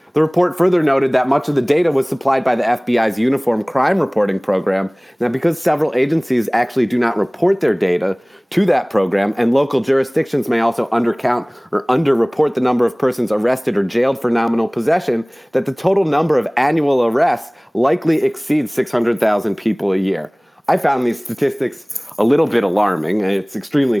The report further noted that much of the data was supplied by the FBI's Uniform Crime Reporting Program, that because several agencies actually do not report their data to that program, and local jurisdictions may also undercount or underreport the number of persons arrested or jailed for nominal possession, that the total number of annual arrests likely exceeds 600,000 people a year. I found these statistics a little bit alarming, and it's extremely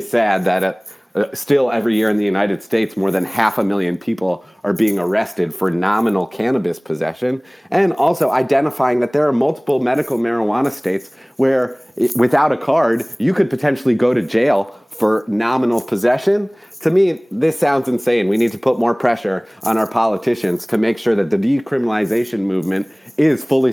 sad that uh, uh, still every year in the United States, more than half a million people are being arrested for nominal cannabis possession, and also identifying that there are multiple medical marijuana states where, without a card, you could potentially go to jail for nominal possession. To me, this sounds insane. We need to put more pressure on our politicians to make sure that the decriminalization movement is fully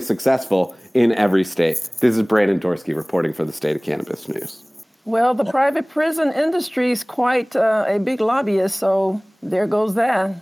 successful in every state. This is Brandon Dorsky reporting for the State of Cannabis News. Well, the private prison industry is quite uh, a big lobbyist, so there goes that.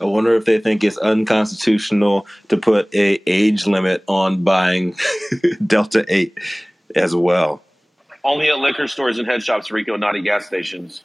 I wonder if they think it's unconstitutional to put a age limit on buying Delta Eight as well. Only at liquor stores and head shops, Rico, not at gas stations.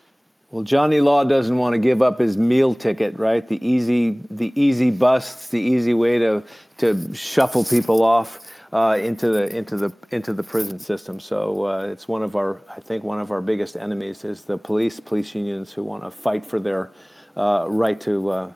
Well, Johnny Law doesn't want to give up his meal ticket, right? The easy, the easy busts, the easy way to to shuffle people off uh, into the into the into the prison system. So uh, it's one of our, I think, one of our biggest enemies is the police, police unions who want to fight for their uh, right to uh,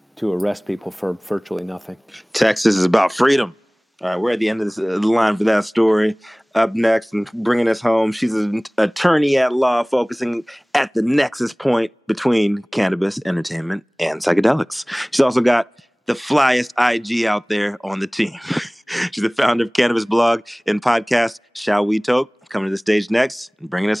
to arrest people for virtually nothing. Texas is about freedom. All right, we're at the end of uh, the line for that story. Up next and bringing us home, she's an attorney at law focusing at the nexus point between cannabis, entertainment, and psychedelics. She's also got the flyest IG out there on the team. she's the founder of Cannabis Blog and podcast Shall We Toke. Coming to the stage next and bringing us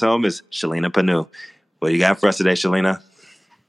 home is Shalina Pannu. What you got for us today, Shalina?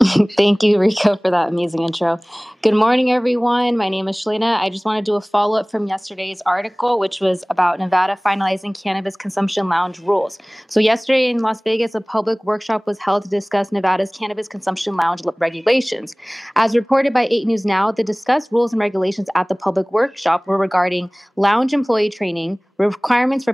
Thank you, Rico, for that amazing intro. Good morning, everyone. My name is Shalina. I just want to do a follow up from yesterday's article, which was about Nevada finalizing cannabis consumption lounge rules. So, yesterday in Las Vegas, a public workshop was held to discuss Nevada's cannabis consumption lounge regulations. As reported by 8 News Now, the discussed rules and regulations at the public workshop were regarding lounge employee training, requirements for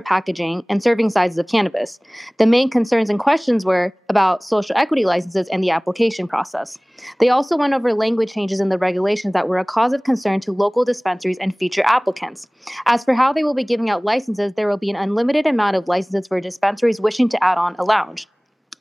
packaging, and serving sizes of cannabis. The main concerns and questions were about social equity licenses and the application process. They also went over language changes in the regulations that were a cause of concern to local dispensaries and future applicants. As for how they will be giving out licenses, there will be an unlimited amount of licenses for dispensaries wishing to add on a lounge.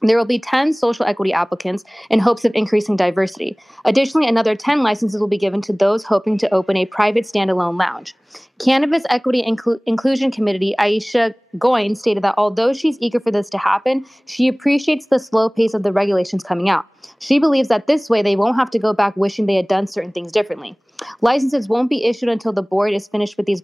There will be 10 social equity applicants in hopes of increasing diversity. Additionally, another 10 licenses will be given to those hoping to open a private standalone lounge. Cannabis Equity Inclu- Inclusion Committee Aisha Goin stated that although she's eager for this to happen, she appreciates the slow pace of the regulations coming out. She believes that this way they won't have to go back wishing they had done certain things differently. Licenses won't be issued until the board is finished with these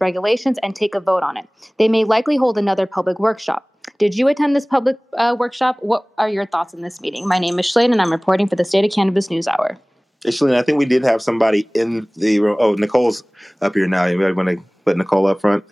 regulations and take a vote on it. They may likely hold another public workshop. Did you attend this public uh, workshop? What are your thoughts on this meeting? My name is Shalane, and I'm reporting for the State of Cannabis News Hour. Actually, I think we did have somebody in the room. Oh, Nicole's up here now. You want to put Nicole up front?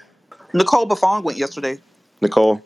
Nicole Buffon went yesterday. Nicole?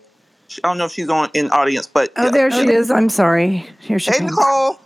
I don't know if she's on in audience, but oh, yeah. there she is. I'm sorry. Here she is. hey, comes. Nicole.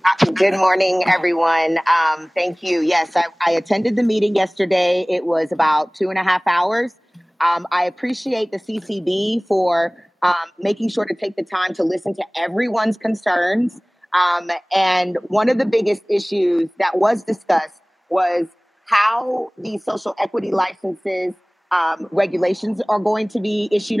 Good morning, everyone. Um, thank you. Yes, I, I, attended the meeting yesterday. It was about two and a half hours. Um, I appreciate the CCB for um, making sure to take the time to listen to everyone's concerns. Um, and one of the biggest issues that was discussed was how the social equity licenses um, regulations are going to be issued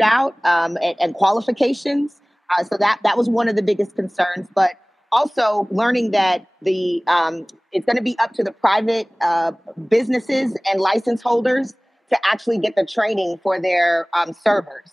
out um, and, and, qualifications. Uh, so that that was one of the biggest concerns. But also learning that the um, it's going to be up to the private uh, businesses and license holders to actually get the training for their um, servers.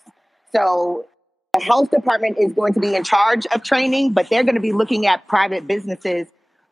So the health department is going to be in charge of training, but they're going to be looking at private businesses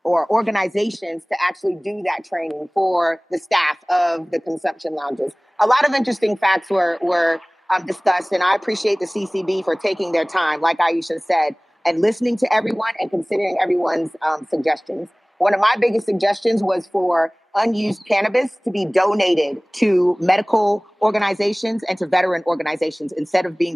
or organizations to actually do that training for the staff of the consumption lounges. A lot of interesting facts were were um, discussed, and I appreciate the CCB for taking their time, like Aisha said, and listening to everyone and considering everyone's um, suggestions. One of my biggest suggestions was for unused cannabis to be donated to medical organizations and to veteran organizations instead of being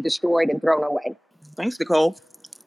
destroyed and thrown away. Thanks, Nicole.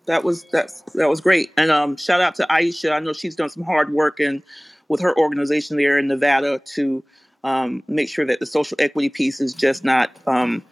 That was that's that was great. And um, shout out to Aisha. I know she's done some hard work and with her organization there in Nevada to um, make sure that the social equity piece is just not, um,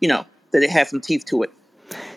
you know, that it has some teeth to it.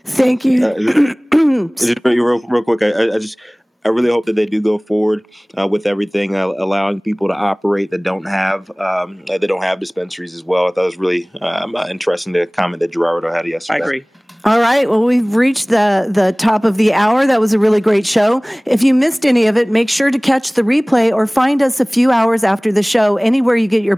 Thank you. Uh, just real, real quick, I, I, just I really hope that they do go forward uh, with everything, uh, allowing people to operate that don't have um, that don't have dispensaries as well. I thought it was really um, uh, interesting the comment that Gerardo had yesterday. I agree. All right. Well, we've reached the, the top of the hour. That was a really great show. If you missed any of it, make sure to catch the replay or find us a few hours after the show anywhere you get your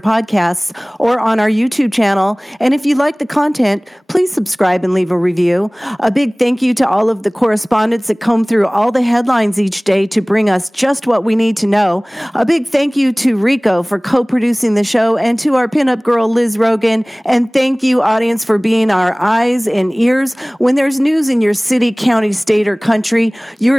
podcasts or on our YouTube channel. And if you like the content, please subscribe and leave a review. A big thank you to all of the correspondents that comb through all the headlines each day to bring us just what we need to know. A big thank you to Rico for co producing the show and to our pinup girl, Liz Rogan. And thank you, audience, for being our eyes and ears when there's news in your city, county, state, or country, your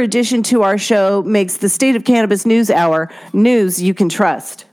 addition to our show makes the State of Cannabis News Hour news you can trust.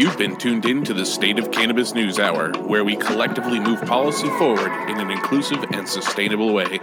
You've been tuned in to the State of Cannabis News Hour, where we collectively move policy forward in an inclusive and sustainable way.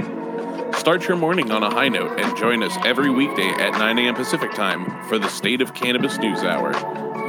Start your morning on a high note and join us every weekday at 9 a.m. Pacific Time for the State of Cannabis News Hour,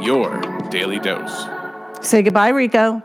your daily dose. Say goodbye, Rico.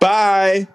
Bye.